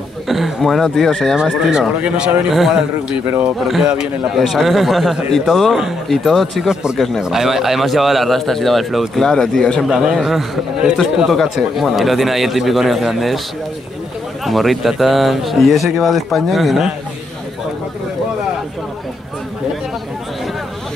Bueno, tío, se llama Seguro, estilo. seguro que no sabe ni jugar al rugby, pero, pero queda bien en la playa. Exacto. Y todo, y todo, chicos, porque es negro. Además, además llevaba las rastas y daba el flow. tío. Claro, tío, es en plan, eh. Esto es puto caché. Bueno. Y lo tiene ahí el típico neozelandés. Morrita, tal. Y ese que va de España, ¿quién es?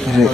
Ese,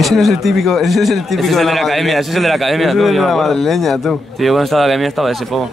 ese no es el típico, ese es el típico Ese es el de la academia, ese es el de la academia, Ese tú, es el de yo me la acuerdo. madrileña, tú. Tío, yo cuando estaba en la academia estaba ese poco.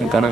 En canoe.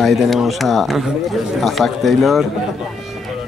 Ahí tenemos a, a Zack Taylor,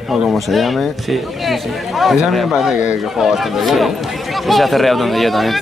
o como se llame. Sí, sí, sí. Ese a mí me parece que, que juega bastante bien. Ese hace real donde yo también.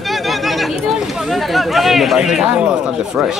Me parece que juega bastante fresh.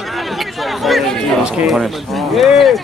Que...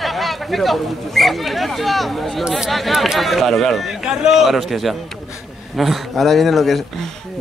Claro, claro. Claro, hostias, ya. Ahora viene lo que es.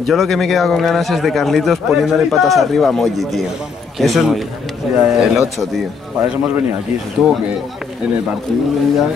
Yo lo que me he quedado con ganas es de Carlitos poniéndole patas arriba a Moji, tío. ¿Quién Eso es Moji? el 8, tío. Para eso hemos venido aquí. Tuvo que en el partido de ida,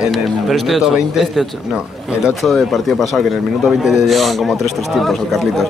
en el Pero este minuto ocho, 20. este ocho. No, el 8 del partido pasado, que en el minuto 20 ya llevaban como 3 tres tiempos al Carlitos.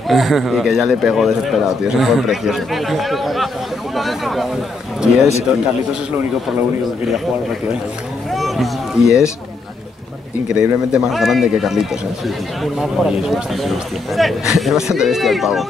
y que ya le pegó desesperado, tío. Eso fue precioso. Y es, Carlitos, Carlitos es lo único por lo único que quería jugar. ¿eh? y es increíblemente más grande que Carlitos, ¿eh? Y es bastante bestia. es bastante bestia el pavo.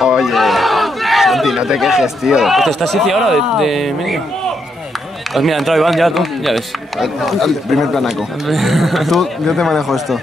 Oye, Santi, no te quejes, tío. ¿Esto está Sisi ahora de, de medio? Pues mira, ha entrado Iván ya, tú, ya ves. Al- primer planaco. Tú, yo te manejo esto.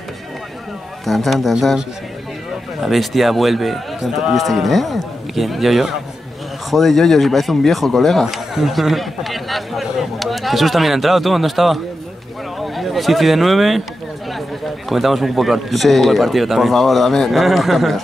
Tan, tan, tan, tan. La bestia vuelve. ¿Y este quién es? ¿Quién? ¿Yo, yo? Joder, yo, si parece un viejo colega. Jesús también ha entrado, ¿tú? ¿Dónde estaba? Sisi de 9. Comentamos un poco, un Sí, poco el partido también. por favor, dame, dame los cambios.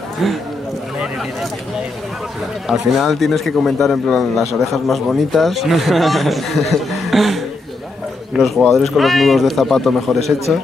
Al final tienes que comentar en plan las orejas más bonitas, los jugadores con los nudos de zapato mejores hechos.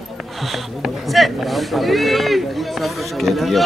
Es que, tío,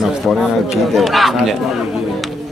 nos ponen al quite. Ya.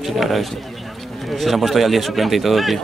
Sí, la verdad que sí. Se han puesto ya al día suplente y todo, tío.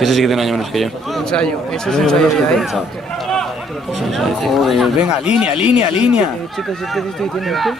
Que ese sí que tiene un año menos que yo. Ensayo, eso es ensayo ya, ¿eh? Joder, venga, línea, línea, línea. Chicos, es que te estoy diciendo esto.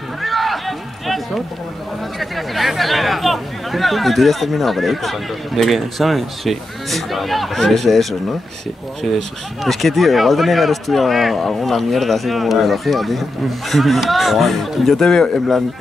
¿Y tú ya has terminado breaks? ¿De qué? ¿Exámenes? Sí. Eres de esos, ¿no? Sí, soy de esos. Es que, tío, igual tenía que haber estudiado alguna mierda así como biología, tío. Yo te veo, en plan,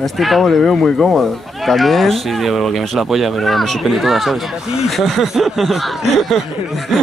a este pavo le veo muy cómodo. También. Sí, tío, pero porque me suena la polla, pero me suspendí todas, ¿sabes?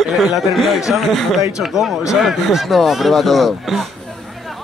Él ha terminado el examen, no te ha dicho cómo, ¿sabes? No, prueba todo.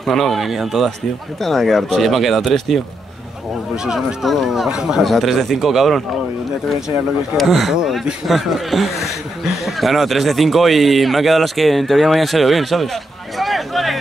No, no, que me quedan todas, tío. ¿Qué te van a quedar Sí, todas? ya me han quedado tres, tío. Oh, pues eso no es todo. Exacto. 3 de 5, cabrón. Oh, ¿y ¿Dónde te voy a enseñar lo que es quedarte todo, tío? No, no, 3 de 5 y me han quedado las que en teoría me habían salido bien, ¿sabes?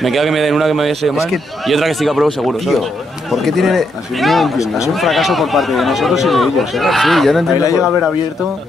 Me queda que me den una que me había salido mal y otra que que apruebo seguro, ¿sabes? ¿Por qué tiene.? No entiendo. Es un fracaso por parte de nosotros y de ellos, ¿eh? Sí, yo no Ahí entiendo. la llega a haber abierto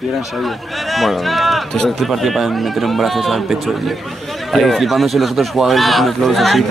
y era ensayo. Bueno, Entonces este partido para meter un brazo al pecho, tío. Ahí flipándose los otros jugadores haciendo flows así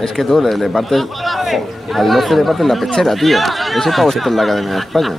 y es que tú le, le partes. jo, al 12 le partes la pechera, tío. Ese pavo está en la Academia de España.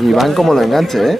Iván, como lo enganche, ¿eh?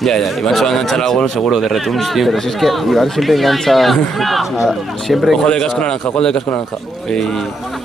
Ya, ya, Iván se va a enganchar algo seguro de returns, tío. Pero si es que Iván siempre engancha. a- siempre Ojo de engancha- casco naranja, ojo de casco naranja. Y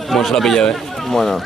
bueno, se lo ha pillado, eh. Bueno,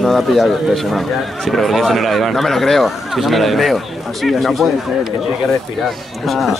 no la ha pillado presionado. Sí, pero porque ese no era Iván. No me lo creo. Sí, no me lo creo. Así, así No puede él, ¿eh? Tiene que respirar. Ah,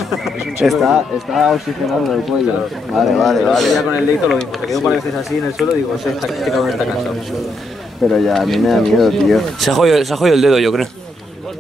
está, está oxigenando el cuello. Vale, vale, Ya vale. con el dedito lo mismo. Se quedó un par de veces así en el suelo digo, este, está, este cabrón está cansado. Pero ya, a mí me da miedo, tío. Se ha jodido, se ha jodido el dedo, yo creo.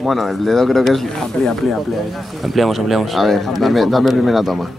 Bueno, el dedo creo que es. Amplía, amplía, amplía. ahí. Ampliamos, ampliamos. A ver, dame, dame primera toma.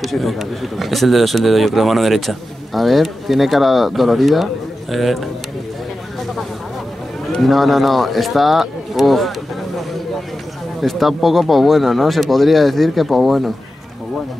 ¿Qué se toca? ¿Qué se toca? Es el dedo, es el dedo, yo creo, mano derecha. A ver, tiene cara dolorida. Eh, No, no, no, está. Uf. Está un poco po bueno, ¿no? Se podría decir que po bueno. Pues bueno,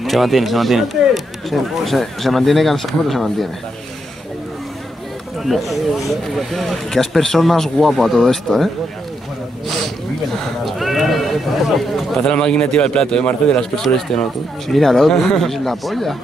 ¿no? se mantiene, se mantiene. Se, se- se mantiene cansado, pero se mantiene. Qué aspersor más guapo a todo esto, ¿eh? Parece la máquina tira el plato, ¿eh, Marce? De las personas este, ¿no? Tú? Míralo, tú, es la polla.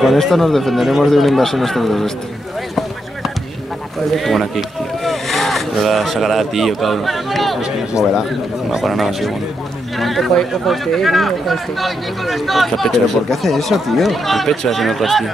Con esto nos defenderemos de una invasión extraterrestre. Buena kick, tío. Pero la sacará a ti, yo, cabrón. Moverá. No, para nada, sí, bueno. Este, eh, este. ¿Qué pecho ¿Pero por qué hace eso, tío? El pecho así no tío.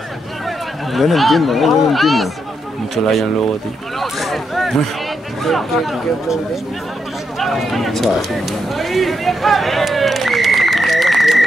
Yo no entiendo. Yo no entiendo. Mucho Lion luego, tío.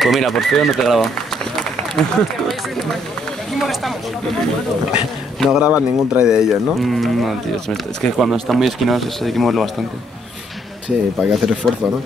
Pues mira, por feo no te he grabado. No graban ningún try de ellos, ¿no? Mm, no, tío, está- es que cuando están muy esquinados eso hay que moverlo bastante. Sí, para que hacer esfuerzo, ¿no?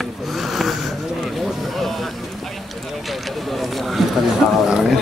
A ver.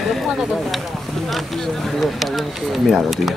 Míralo, tío.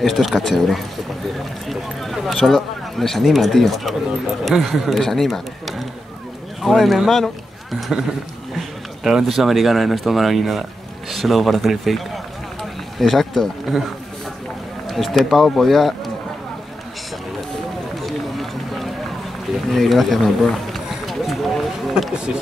Esto es caché, bro. Solo les anima, tío. Les anima. ¡Joder, mi hermano! Realmente soy americano y no es tomando ni nada. Solo para hacer el fake. Exacto. Este pavo podía. Eh, gracias, mi bro. Sí, sí.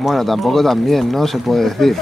Bueno, tampoco tan bien, ¿no? Se puede decir.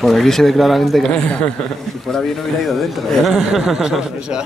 Porque aquí se ve claramente que. Si fuera bien hubiera ido dentro. o sea,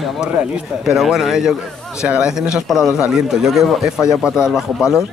seamos realistas. Pero bueno, eh, yo- se agradecen esas palabras de aliento. Yo que he fallado patadas bajo palos,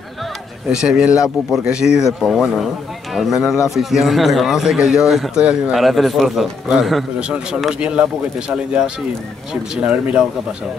ese bien Lapu porque sí dices, pues bueno, ¿no? Al menos la afición reconoce que yo estoy haciendo Agradece el esfuerzo. Claro. Pero son, son los bien lapo que te salen ya sin, sin, sin haber mirado qué ha pasado.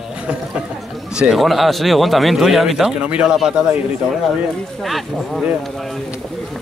Sí. Gon, ah, serio, Gon también, tú ya has Es gritado. que no miro la patada y grito, venga, bien.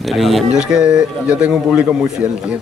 De niño. Yo es que yo tengo un público muy fiel, tío.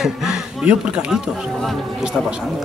Vivo por Carlitos. ¿Qué está pasando?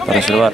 Para reservar.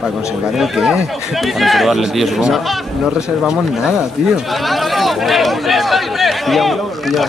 ¿Para conservar el qué? Para reservarle, tío, supongo. No, no reservamos nada, tío. Pilla, un- pilla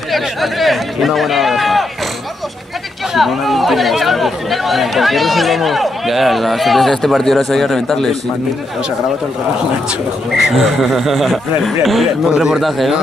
una buena oreja. Si no, nadie. ¿Por qué reservamos? Ya, ya, la sorpresa de este partido era salir a reventarles. sí. O sea, graba todo el rato, Nacho. Un reportaje, ¿no?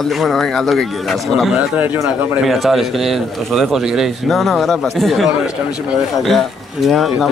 Hazle- Bueno, venga, haz lo que quieras. Bueno, me voy a traer yo una cámara y Mira, chavales, que os lo dejo si queréis. No, no, grapas, tío. No, no, es que a mí si me lo dejas ya. Ya, no,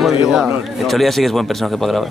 El Cholilla sí que es buen personaje para grabar.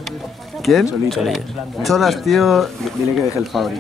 ¿Quién? Cholillas. Cholas, tío. Dile que deje el Fabri.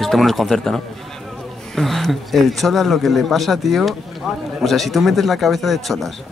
Esto nos concerta, ¿no? El Cholas lo que le pasa, tío. O sea, si tú metes la cabeza de Cholas.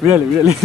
Mírale, mírale.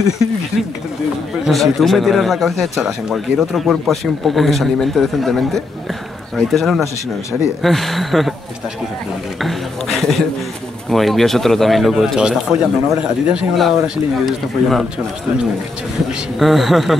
Si tú metieras la cabeza de Cholas en cualquier otro cuerpo así un poco que se alimente decentemente, ahí te sale un asesino en serie. Está esquizofrénico. Bueno, y vi otro también loco, chaval. está follando una hora. ¿A ti te ha enseñado la brasileña que se está follando el cholo? Está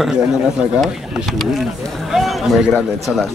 ¿De dónde lo has sacado? Muy grande, Cholas.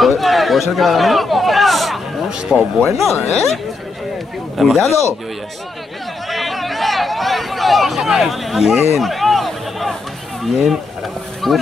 ¿Puede, puede ser que la gane? Pues bueno, ¿eh? ¡Cuidado! Bien. Bien. Uf.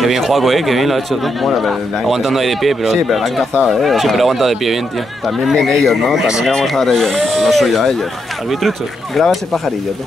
Qué bien Juaco, eh, qué bien lo ha hecho tú. Bueno, pero Aguantando ahí de pie, pero. Sí, pero la han cazado, ¿eh? O Sí, sea, pero aguanta de pie bien, tío. También bien ellos, ¿no? También le vamos a dar ellos, lo suyo a ellos. ¿Arbitrucho? Graba ese pajarillo, tú.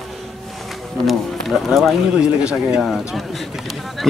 No, no. gra- Graba a Íñigo y dile que saque a Chon.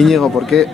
Íñigo, ¿por qué?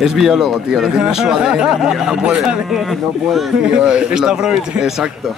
es biólogo, tío, lo tiene en su ADN, tío. No puede, no puede, tío. Está aprovechando. Exacto.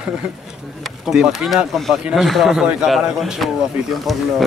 Compagina, compagina su trabajo de cámara con su afición por, lo,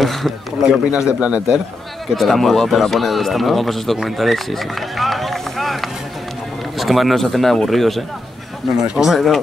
por la ¿Qué opinas de Planet Earth? Que te Está la, muy pone- guapo. te la pone dura, Están muy guapos esos documentales, sí, sí. Es que más no se hacen nada aburridos, eh. No, no, es que Hombre, no.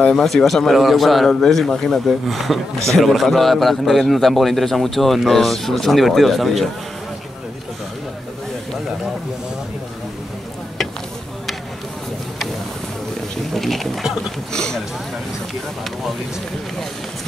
Además, si vas a Pero, amarillo o sea, cuando los ves, imagínate. Pero por ejemplo, para la gente que no- tampoco le interesa mucho, no, Es son, divertidos polla, también. tío.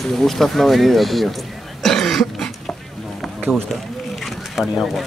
El Gustav no ha venido, tío. ¿Qué gusta? pan y agua.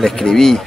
Le escribí.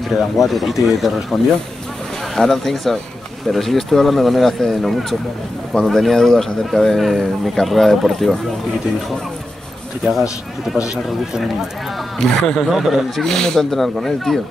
¿Y te, te respondió? I don't think so. Pero sí estuve hablando con él hace no mucho, cuando tenía dudas acerca de mi carrera deportiva. ¿Y qué te dijo? Que te hagas, que te pases al rugby femenino. No, pero sí que me meto a entrenar con él, tío.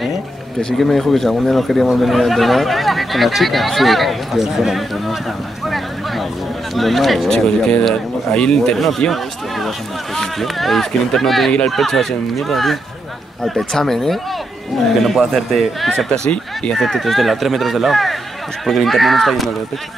¿Eh? Que sí que me dijo que si algún día nos queríamos venir a entrenar. ¿Con la chica? Sí, tío, fuera. Pero no está. No, no, no, Chicos, es tío. que ahí el interno, tío. Que tío. Ahí es que el interno tiene que ir al pecho a esa mierda, tío. Al pechamen, ¿eh? Que no puede hacerte, pisarte así y hacerte 3 de lado, 3 metros de lado. Pues porque el interno no está yendo al pecho.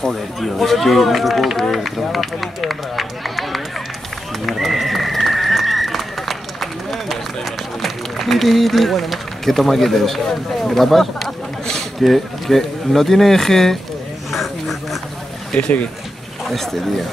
Joder, tío, es que no te puedo creer, tronco. ¿Qué toma quieres? ¿Grapas? Que, que no tiene eje ¿Eje qué? este, tío.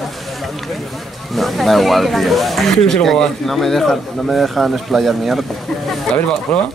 No, da igual, tío. No me dejan, no me dejan explayar mi arte. A ver, va, prueba.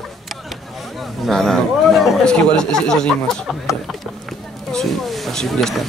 No, no, no. Es que igual es, es, es así más. Sí, así, ya está.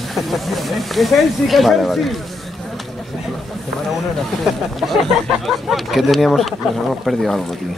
Vale, vale. ¿Qué teníamos? Nos hemos perdido algo, tío.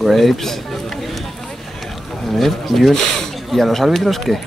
Grapes. A ver, y, un- ¿y a los árbitros qué?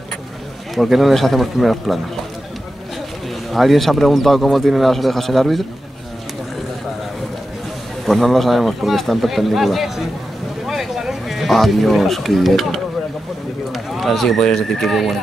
¿Por qué no les hacemos primeros planos? ¿Alguien se ha preguntado cómo tiene las orejas el árbitro? Pues no lo sabemos porque está en perpendicular. Adiós, qué idiota. Ahora sí que podrías decir que qué bueno.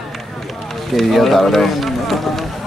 Qué idiota, bro.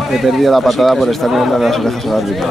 He perdido la patada por estar mirando las orejas al árbitro.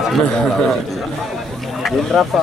Bien, Rafa.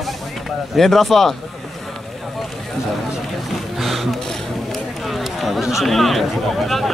Bien, Rafa.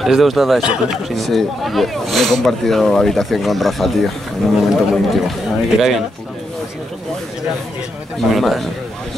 Es de gustada eso, tú. Sí, ¿no? Sí, yo he compartido habitación con Rafa, tío, en un momento muy íntimo. ¿Te cae bien? Sin más,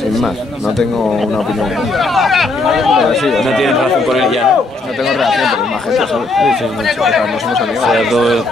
sin más, no tengo una opinión. Pero sí, o No tienes relación con él ya, ¿no? no tengo relación, pero es más gente, ¿sabes? Sí, mucho. O sea, no somos amigos. O sea, todo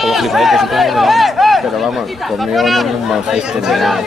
como supongo. pero vamos. Pero vamos, conmigo no es un mal gesto ni nada.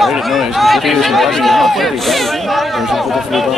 A ver, no, es simpático, no, un puto flipado.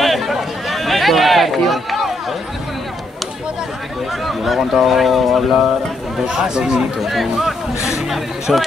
Yo no he aguantado hablar dos, dos minutos. ¿no?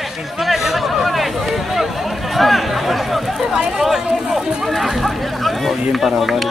Bien parado, vale.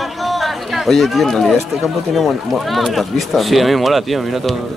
Oye, tío, en realidad este campo tiene mon- bonitas vistas, Sí, a mí me mola, tío. Mira todo.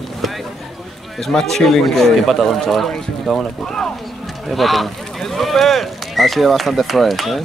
Es más chilling Qué que... patadón, chaval. Me cago en la puta. Qué patadón. Ha sido bastante fresh, ¿eh?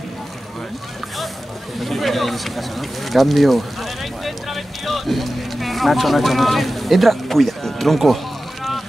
Cambio. Nacho, Nacho, Nacho. Entra, cuida, tronco.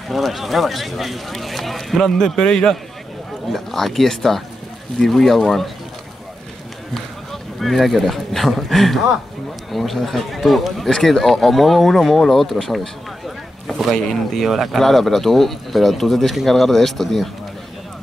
Graba eso, graba eso. Grande Pereira. Mira, Aquí está. The real one. Mira qué oreja. No. Vamos a dejar tú. Es que o, o muevo uno o muevo lo otro, ¿sabes? Bien, tío, la cara. Claro, pero tú, pero tú te tienes que encargar de esto, tío.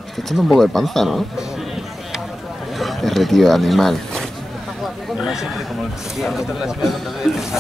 Está echando un poco de panza, ¿no? Perre, tío, animal.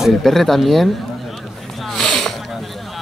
El perre también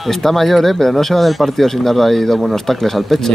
está mayor, ¿eh? Pero no se va del partido sin darle ahí dos buenos tacles al pecho.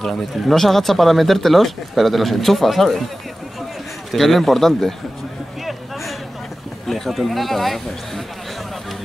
Tío. No se agacha para metértelos, pero te los enchufa, ¿sabes? Que es lo importante. Le deja todo el muerto a Rafa, este.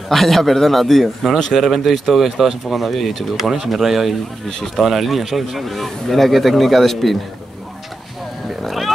Ah, ya, perdona, tío. No, no, es que de repente he visto que estabas enfocando a mí y he dicho, ¿qué cojones? Y me he rayado y, y si estaba en la línea, ¿sabes? Mira qué técnica de spin. Bien, ahí.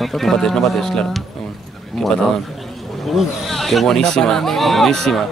No pates, no pates, claro. Qué bueno. Qué Bueno. patadón. Qué buenísima, buenísima.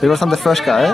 Es bastante fresca, ¿eh?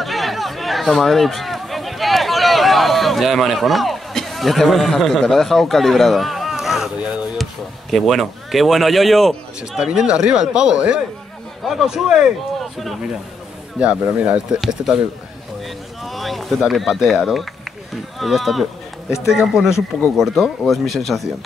Toma, Grapes. Ya me manejo, ¿no? Ya te manejaste, te lo he dejado calibrado. Qué bueno, qué bueno, yo, yo. Se está viniendo arriba el pavo, ¿eh? Sí, pero mira. Ya, pero mira, este, este también. Este también patea, ¿no? Ya está. pero- ¿Este campo no es un poco corto o es mi sensación?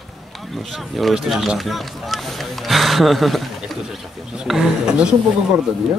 No sé, yo creo que esto es sensación. ¿No es un poco corto, tío?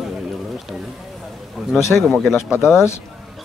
No sé, como que las patadas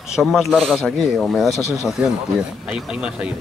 son más largas aquí, o me da esa sensación, tío. Hay, hay más aire.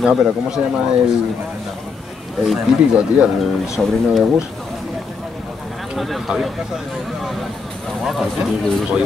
No, pero ¿cómo se llama el, el típico, tío? El sobrino de Gus. Javier.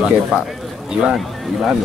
Que pa- Iván, Iván.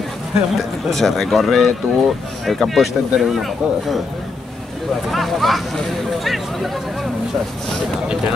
Se recorre tú el campo este entero de una patada, ¿sabes?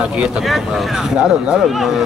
Aquí está acostumbrado. Claro, claro. No, no, no,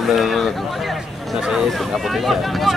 no. No sé, tendrá potencia.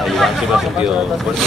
Iván siempre ha sentido fuerte.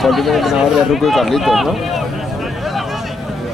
Fue el último entrenador de Ruco y Carlitos, ¿no?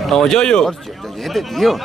Vamos, yo, yo. Hostia, Yoyete, tío.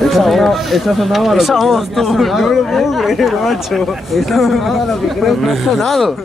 Esa sonaba, esa sonaba lo Esa que voz, creo que ha tú, sonado. no me lo puedo creer, macho. Esa sonaba lo que creo que ha sonado.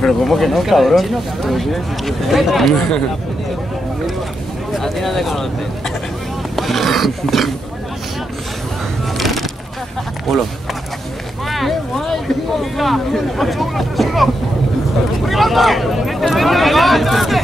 Pero ¿cómo que no, cabrón? A ti no te.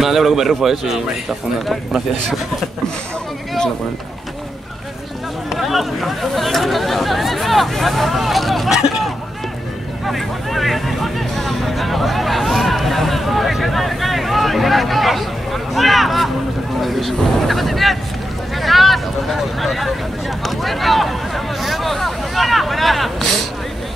No te preocupes, Rufo, eh, si estás jugando. Gracias.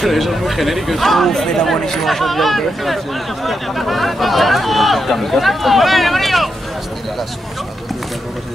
Pero eso es muy genérico. Uf, era buenísimo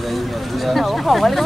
Ojo, algo.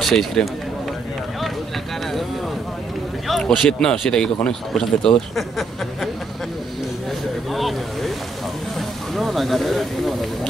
Seis, creo. O siete, no, siete, ¿qué cojones? Puedes hacer todos.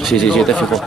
Sí, sí, siete fijo.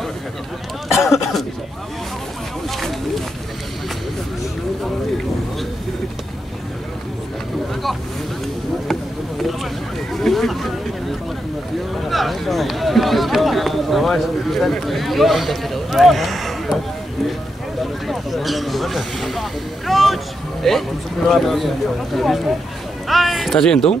¿Estás bien tú?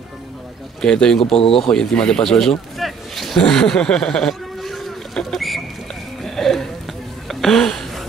Que te vengo un poco cojo y encima te pasó eso.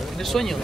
¿Tienes sueño?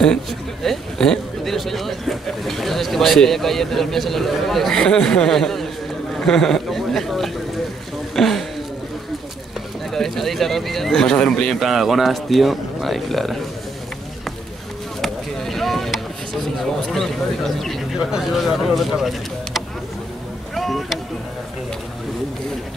¿Eh? ¿Eh? ¿Eh? ¿Tú tienes sueño? ¿No es que parece Sí. que ayer te dormías en los cabezadita rápida. Vamos a hacer un play en plan algonas, tío. Ay, claro.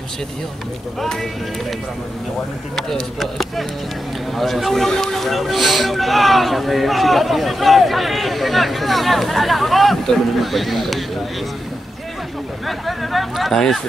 No sé, tío. Igualmente tío, es pro- es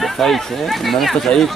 estáis, ¿eh? ¿Dónde estás ahí?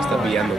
Está pillando,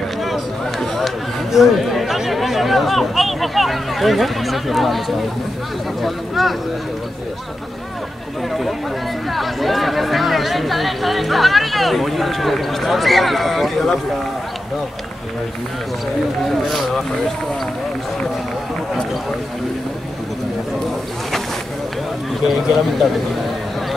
Qué lamentable.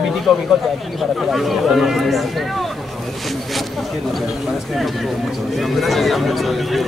Mítico bigote hacer Joder, sí,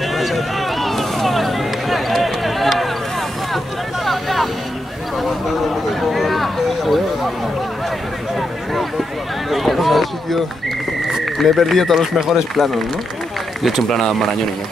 Me he perdido todos los mejores planos, ¿no? Le he hecho un plan a Marañón, ¿no?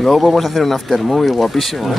Luego podemos hacer un after movie guapísimo, ¿eh?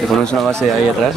Te pones una base ahí atrás.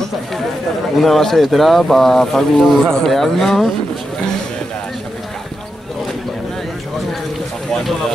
Una base de trap a Facu rapeando.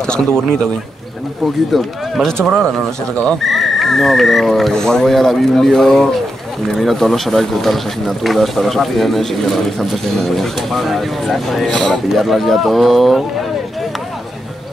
¿Estás con tu burnito o qué? Un poquito. ¿Vas hecho por ahora? No, no se has acabado. No, pero igual voy a la biblio y me miro todos los horarios de todas las asignaturas, todas las opciones y me organizo antes de irme. Para pillarlas ya todo.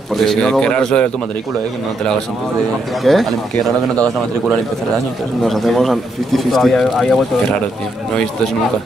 Porque si no, Qué luego raro eso de tu matrícula, eh, que no te la hagas antes de... ¿Qué? Al- Qué raro que no te hagas la matrícula al empezar el año. entonces. nos hacemos al 50-50. Qué raro, tío. No he visto eso nunca.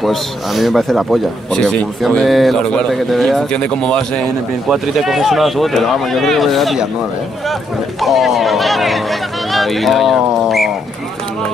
Pues a mí me parece la polla. Porque Sí, sí, en función obvio, de claro, lo fuerte claro. que te Y En veas. función de cómo vas en el primer 4 y te coges unas u otras. Pero vamos, yo creo que voy a pillar 9, ¿eh? Ya. Oh.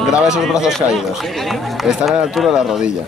Graba esos brazos caídos. Están a la altura de la rodilla.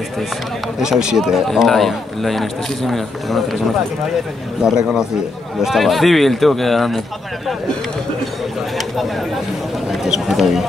Este es Es el 7. ¿eh? el Oh, Lion. El Lion este, sí, sí, mira. Reconoce, reconoce. lo has reconocido. Lo está mal. civil, tío, que grande. Te sujeta bien.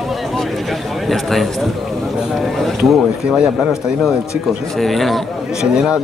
Ya está, ya está. Tú, es que vaya plano, está lleno de chicos, ¿eh? Se viene, eh. Se llena.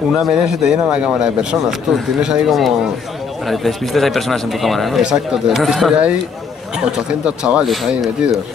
Una menea se te llena la cámara de personas. Tú tienes ahí como. Para que te despistes hay personas en tu cámara, ¿no? Exacto, te despistas y hay 800 chavales ahí metidos.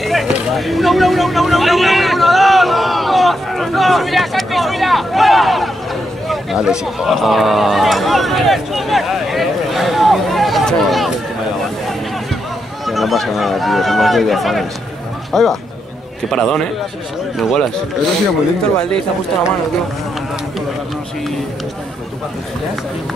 Uno, uno, uno, uno, uno, uno, uno, uno, dos, dos, subida, Santi, subida. Vale, sí. Que no pasa nada, tío. Somos de afanes. Ahí va. Qué paradón, eh. Me vuelas. Eso ha sido muy lindo. Valdés ha puesto la mano, tío.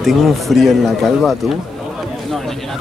Tengo un frío en la calva, tú.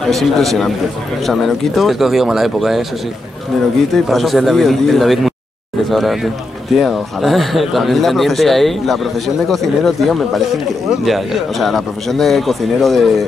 Es impresionante. O sea, me lo quito, Te he cogido mala época, eh, eso sí. Me lo quito y paso frío, David, tío. el David muy ahora, tío. Tío, ojalá. A mí la profesión, ahí. la profesión de cocinero, tío, me parece increíble. Ya, ya. O sea, la profesión de cocinero de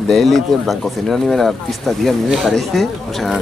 de élite, en plan cocinero a nivel artista, tío, a mí me parece, o sea,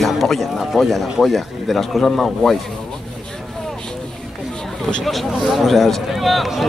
la polla, la polla, la polla, de las cosas más guays. Pues O sea,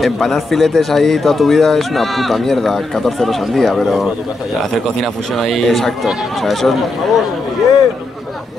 empanar filetes ahí toda tu vida es una puta mierda, 14 horas al día, pero... hacer cocina fusión ahí. Exacto, o sea, eso es...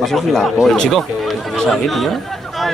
Eso es la polla. Chico, ¿qué pasa aquí, tío?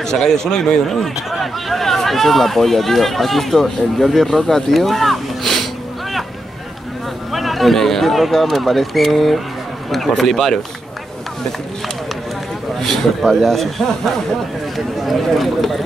Se ha caído solo y no ha ido nadie. Eso es la polla, tío. ¿Has visto el Jordi Roca, tío? El Venga. Jordi Roca me parece... Por fliparos. Super payasos.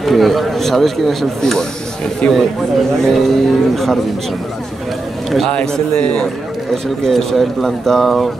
Que, ¿Sabes quién es el Cibor? El Cibor. Neil Hardinson. Ah, es el de- Cibor. Es el que se ha implantado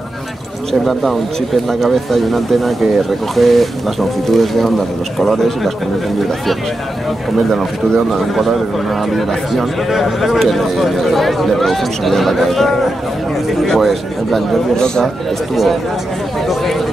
se ha implantado un chip en la cabeza y una antena que recoge las longitudes de onda de los colores y las convierte en vibraciones. Convierte la longitud de onda de un color en una vibración que le, produce un sonido en la cabeza. Pues, en plan, Jordi Roca estuvo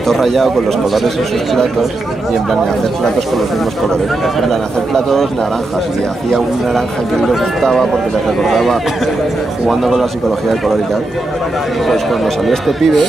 todo rayado con los colores en sus platos y en plan de hacer platos con los mismos colores. En plan, hacer platos naranjas y hacía un naranja que le gustaba porque le recordaba jugando con la psicología del color y tal. Pues cuando salió este pibe,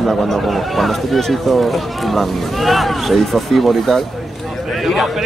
cuando, cuando este pibe se hizo, en plan, se hizo cibor y tal,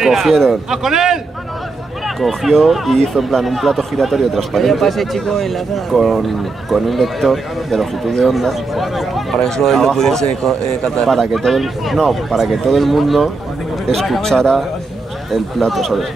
cogieron, ¡A con él! cogió y hizo en plan un plato giratorio transparente Pase, chico, en la zona. con, con un lector de longitud de ondas Para que solo él pudiese eh, captar. para que todo el, no para que todo el mundo escuchara el plato sabes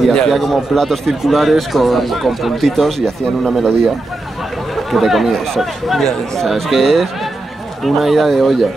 y Ya hacía ves. como platos circulares con, con puntitos y hacían una melodía que te comías sabes Ya ves. o sea es que es una ida de olla.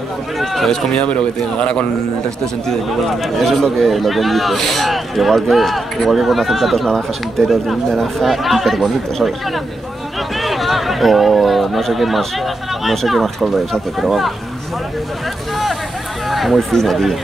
Sabes comida, pero que te gana con el resto de sentido. eso es lo que lo que él dice. Igual que igual que cuando hacen platos naranjas enteros de un naranja hiper bonito sabes o no sé qué más no sé qué más colores hace pero vamos. Muy fino tío.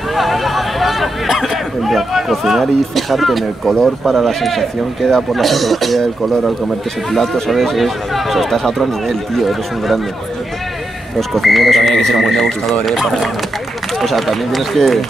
En plan, cocinar y fijarte en el color para la sensación que da por la psicología del color al comerte ese plato sabes es, o sea, estás a otro nivel tío. Eres un grande los cocineros También hay que ser son muy degustador, eh, para... o sea también tienes que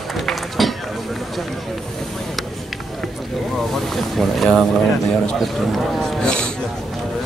Bueno, ya grabamos media hora experto.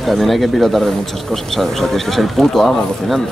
también hay que pilotar de muchas cosas ¿sabes? o sea tienes que ser puto amo cocinando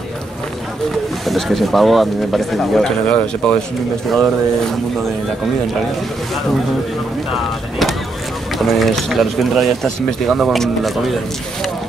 pero es que ese pavo a mí me parece idiota Pero claro, ese pavo es un investigador del mundo de la comida, en realidad. Bueno, es, claro, es que en realidad estás investigando con la comida.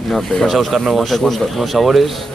no pero Vas a buscar nuevos, no sé nuevos sabores.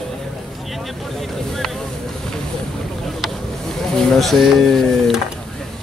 No sé.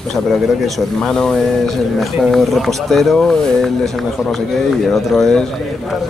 O sea, pero creo que su hermano es el mejor repostero, él es el mejor no sé qué, y el otro es.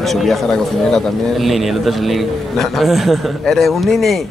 Y su viaje a la cocinera El también. Nini, el otro es el Nini. No, no. ¡Eres un nini!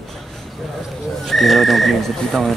Hostia, ahora tengo clientes de puta madre.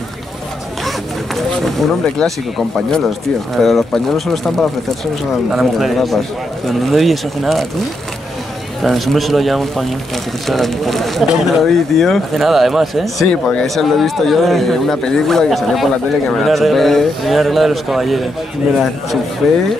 Un hombre clásico, con pañuelos, tío. Pero los pañuelos solo están para ofrecérselos a, A las mujeres. Pero ¿dónde vives hace nada, tú? Claro, el sombrero se lo llevamos mañana, para que te sea la victoria. ¿Dónde lo vi, tío? Hace nada, además, ¿eh? Sí, porque eso lo he visto yo de una película que salió por la tele que me la regla, chupé. primera regla de los caballeros. Me la enchufé.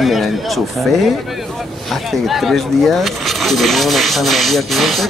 Me la enchufé hace tres días que tenía un examen el día siguiente.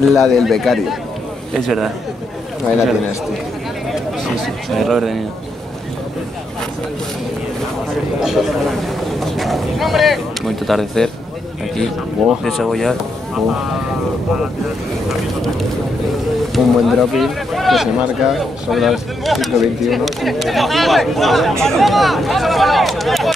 La del becario. Es verdad. Ahí la Es verdad. tienes tú. Sí, sí, la de Robert De Niro. Bonito atardecer. Aquí, de Segoyar. Un buen dropping que se marca, son las 5.21.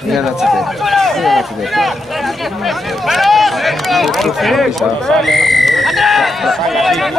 Mira el HT. Mira el HT.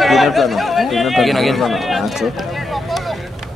Primer plano. Primer plano. Nacho.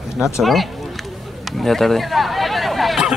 Es Nacho, ¿no? Ya tarde.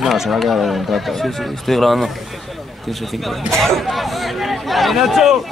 No, se va a quedar el rato. Sí, sí, estoy grabando. Tienes el 5. ¡Nacho!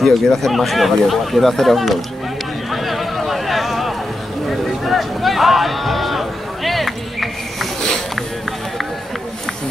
Tío, quiero hacer magia, tío. Quiero hacer offloads.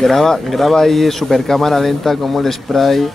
Graba, graba ahí super cámara lenta como el spray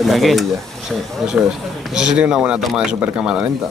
en la ¿Aquí? rodilla. Sí, eso es. Eso sería una buena toma de super cámara lenta.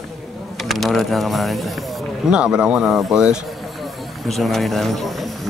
No creo que tenga cámara lenta. No, pero bueno, podés. No sé una mierda de luz.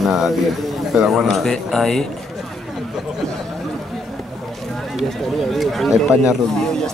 Nada, tío. Pero bueno, Es que ahí. España rugby.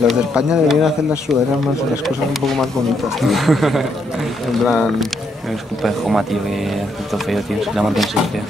Los de España deberían hacer las sudaderas más, las cosas un poco más bonitas. En plan, Es culpa de Joma, tío, que todo feo, tío. Se la 6, tío.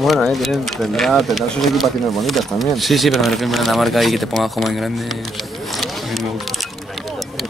Bueno, eh, tienen, tendrá, tendrá sus equipaciones bonitas también. Sí, sí, pero me refiero a la marca y que te ponga Joma en grande. a mí me gusta.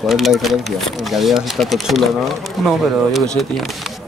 ¿Cuál es la diferencia? En que Adidas está todo chulo, ¿no? No, pero yo qué sé, tío.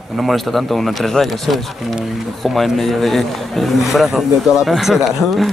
No molesta tanto una tres rayas, ¿sabes? Como un Joma en medio de, del brazo. De toda la pechera, ¿no? Me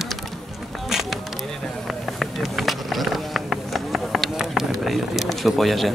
he perdido, tío. Su polla sea.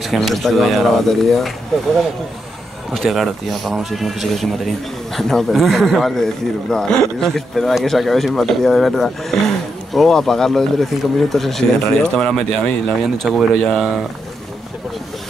Es que sé está la batería. Hostia, claro, tío. Apagamos y decimos que se quedó sin batería. No, pero es que lo acabas de decir, bro. Tienes que esperar a que se acabe sin batería de verdad. O apagarlo dentro de 5 minutos en Sí, en realidad silencio. esto me lo han metido a mí. Le habían dicho a Cubero ya.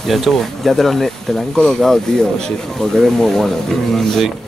Ya chobo. Ya te lo, han, te lo han colocado, tío. Sí, porque eres muy bueno, tío. Mm, sí.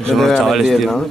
No Son los chavales, mentir, tío. ¿no?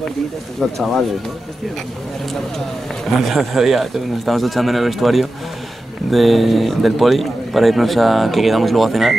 Los chavales, ¿no? El otro día tú, nos estábamos duchando en el vestuario de- del poli para irnos a que quedamos luego a cenar.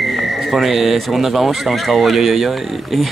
Se pone segundos vamos, estamos Jabo, yo, yo, yo y, y-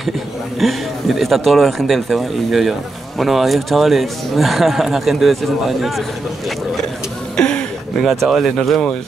y está toda la gente del CEBA y yo, yo. Bueno, adiós chavales, a la gente de 60 años. Venga chavales, nos vemos.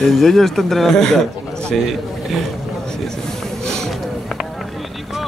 El Yoyo está entrenando. Sí, sí, sí.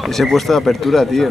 Ese puesto de apertura, tío.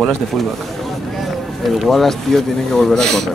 Wallace de fullback. El Wallace, tío, tiene que volver a correr.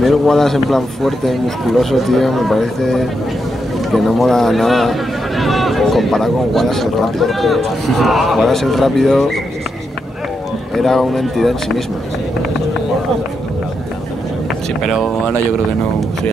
Mí el Wallace en plan fuerte y musculoso, tío, me parece que no mola nada comparado con Wallace el rápido. Wallace el rápido era una entidad en sí misma. Sí, pero ahora yo creo que no sería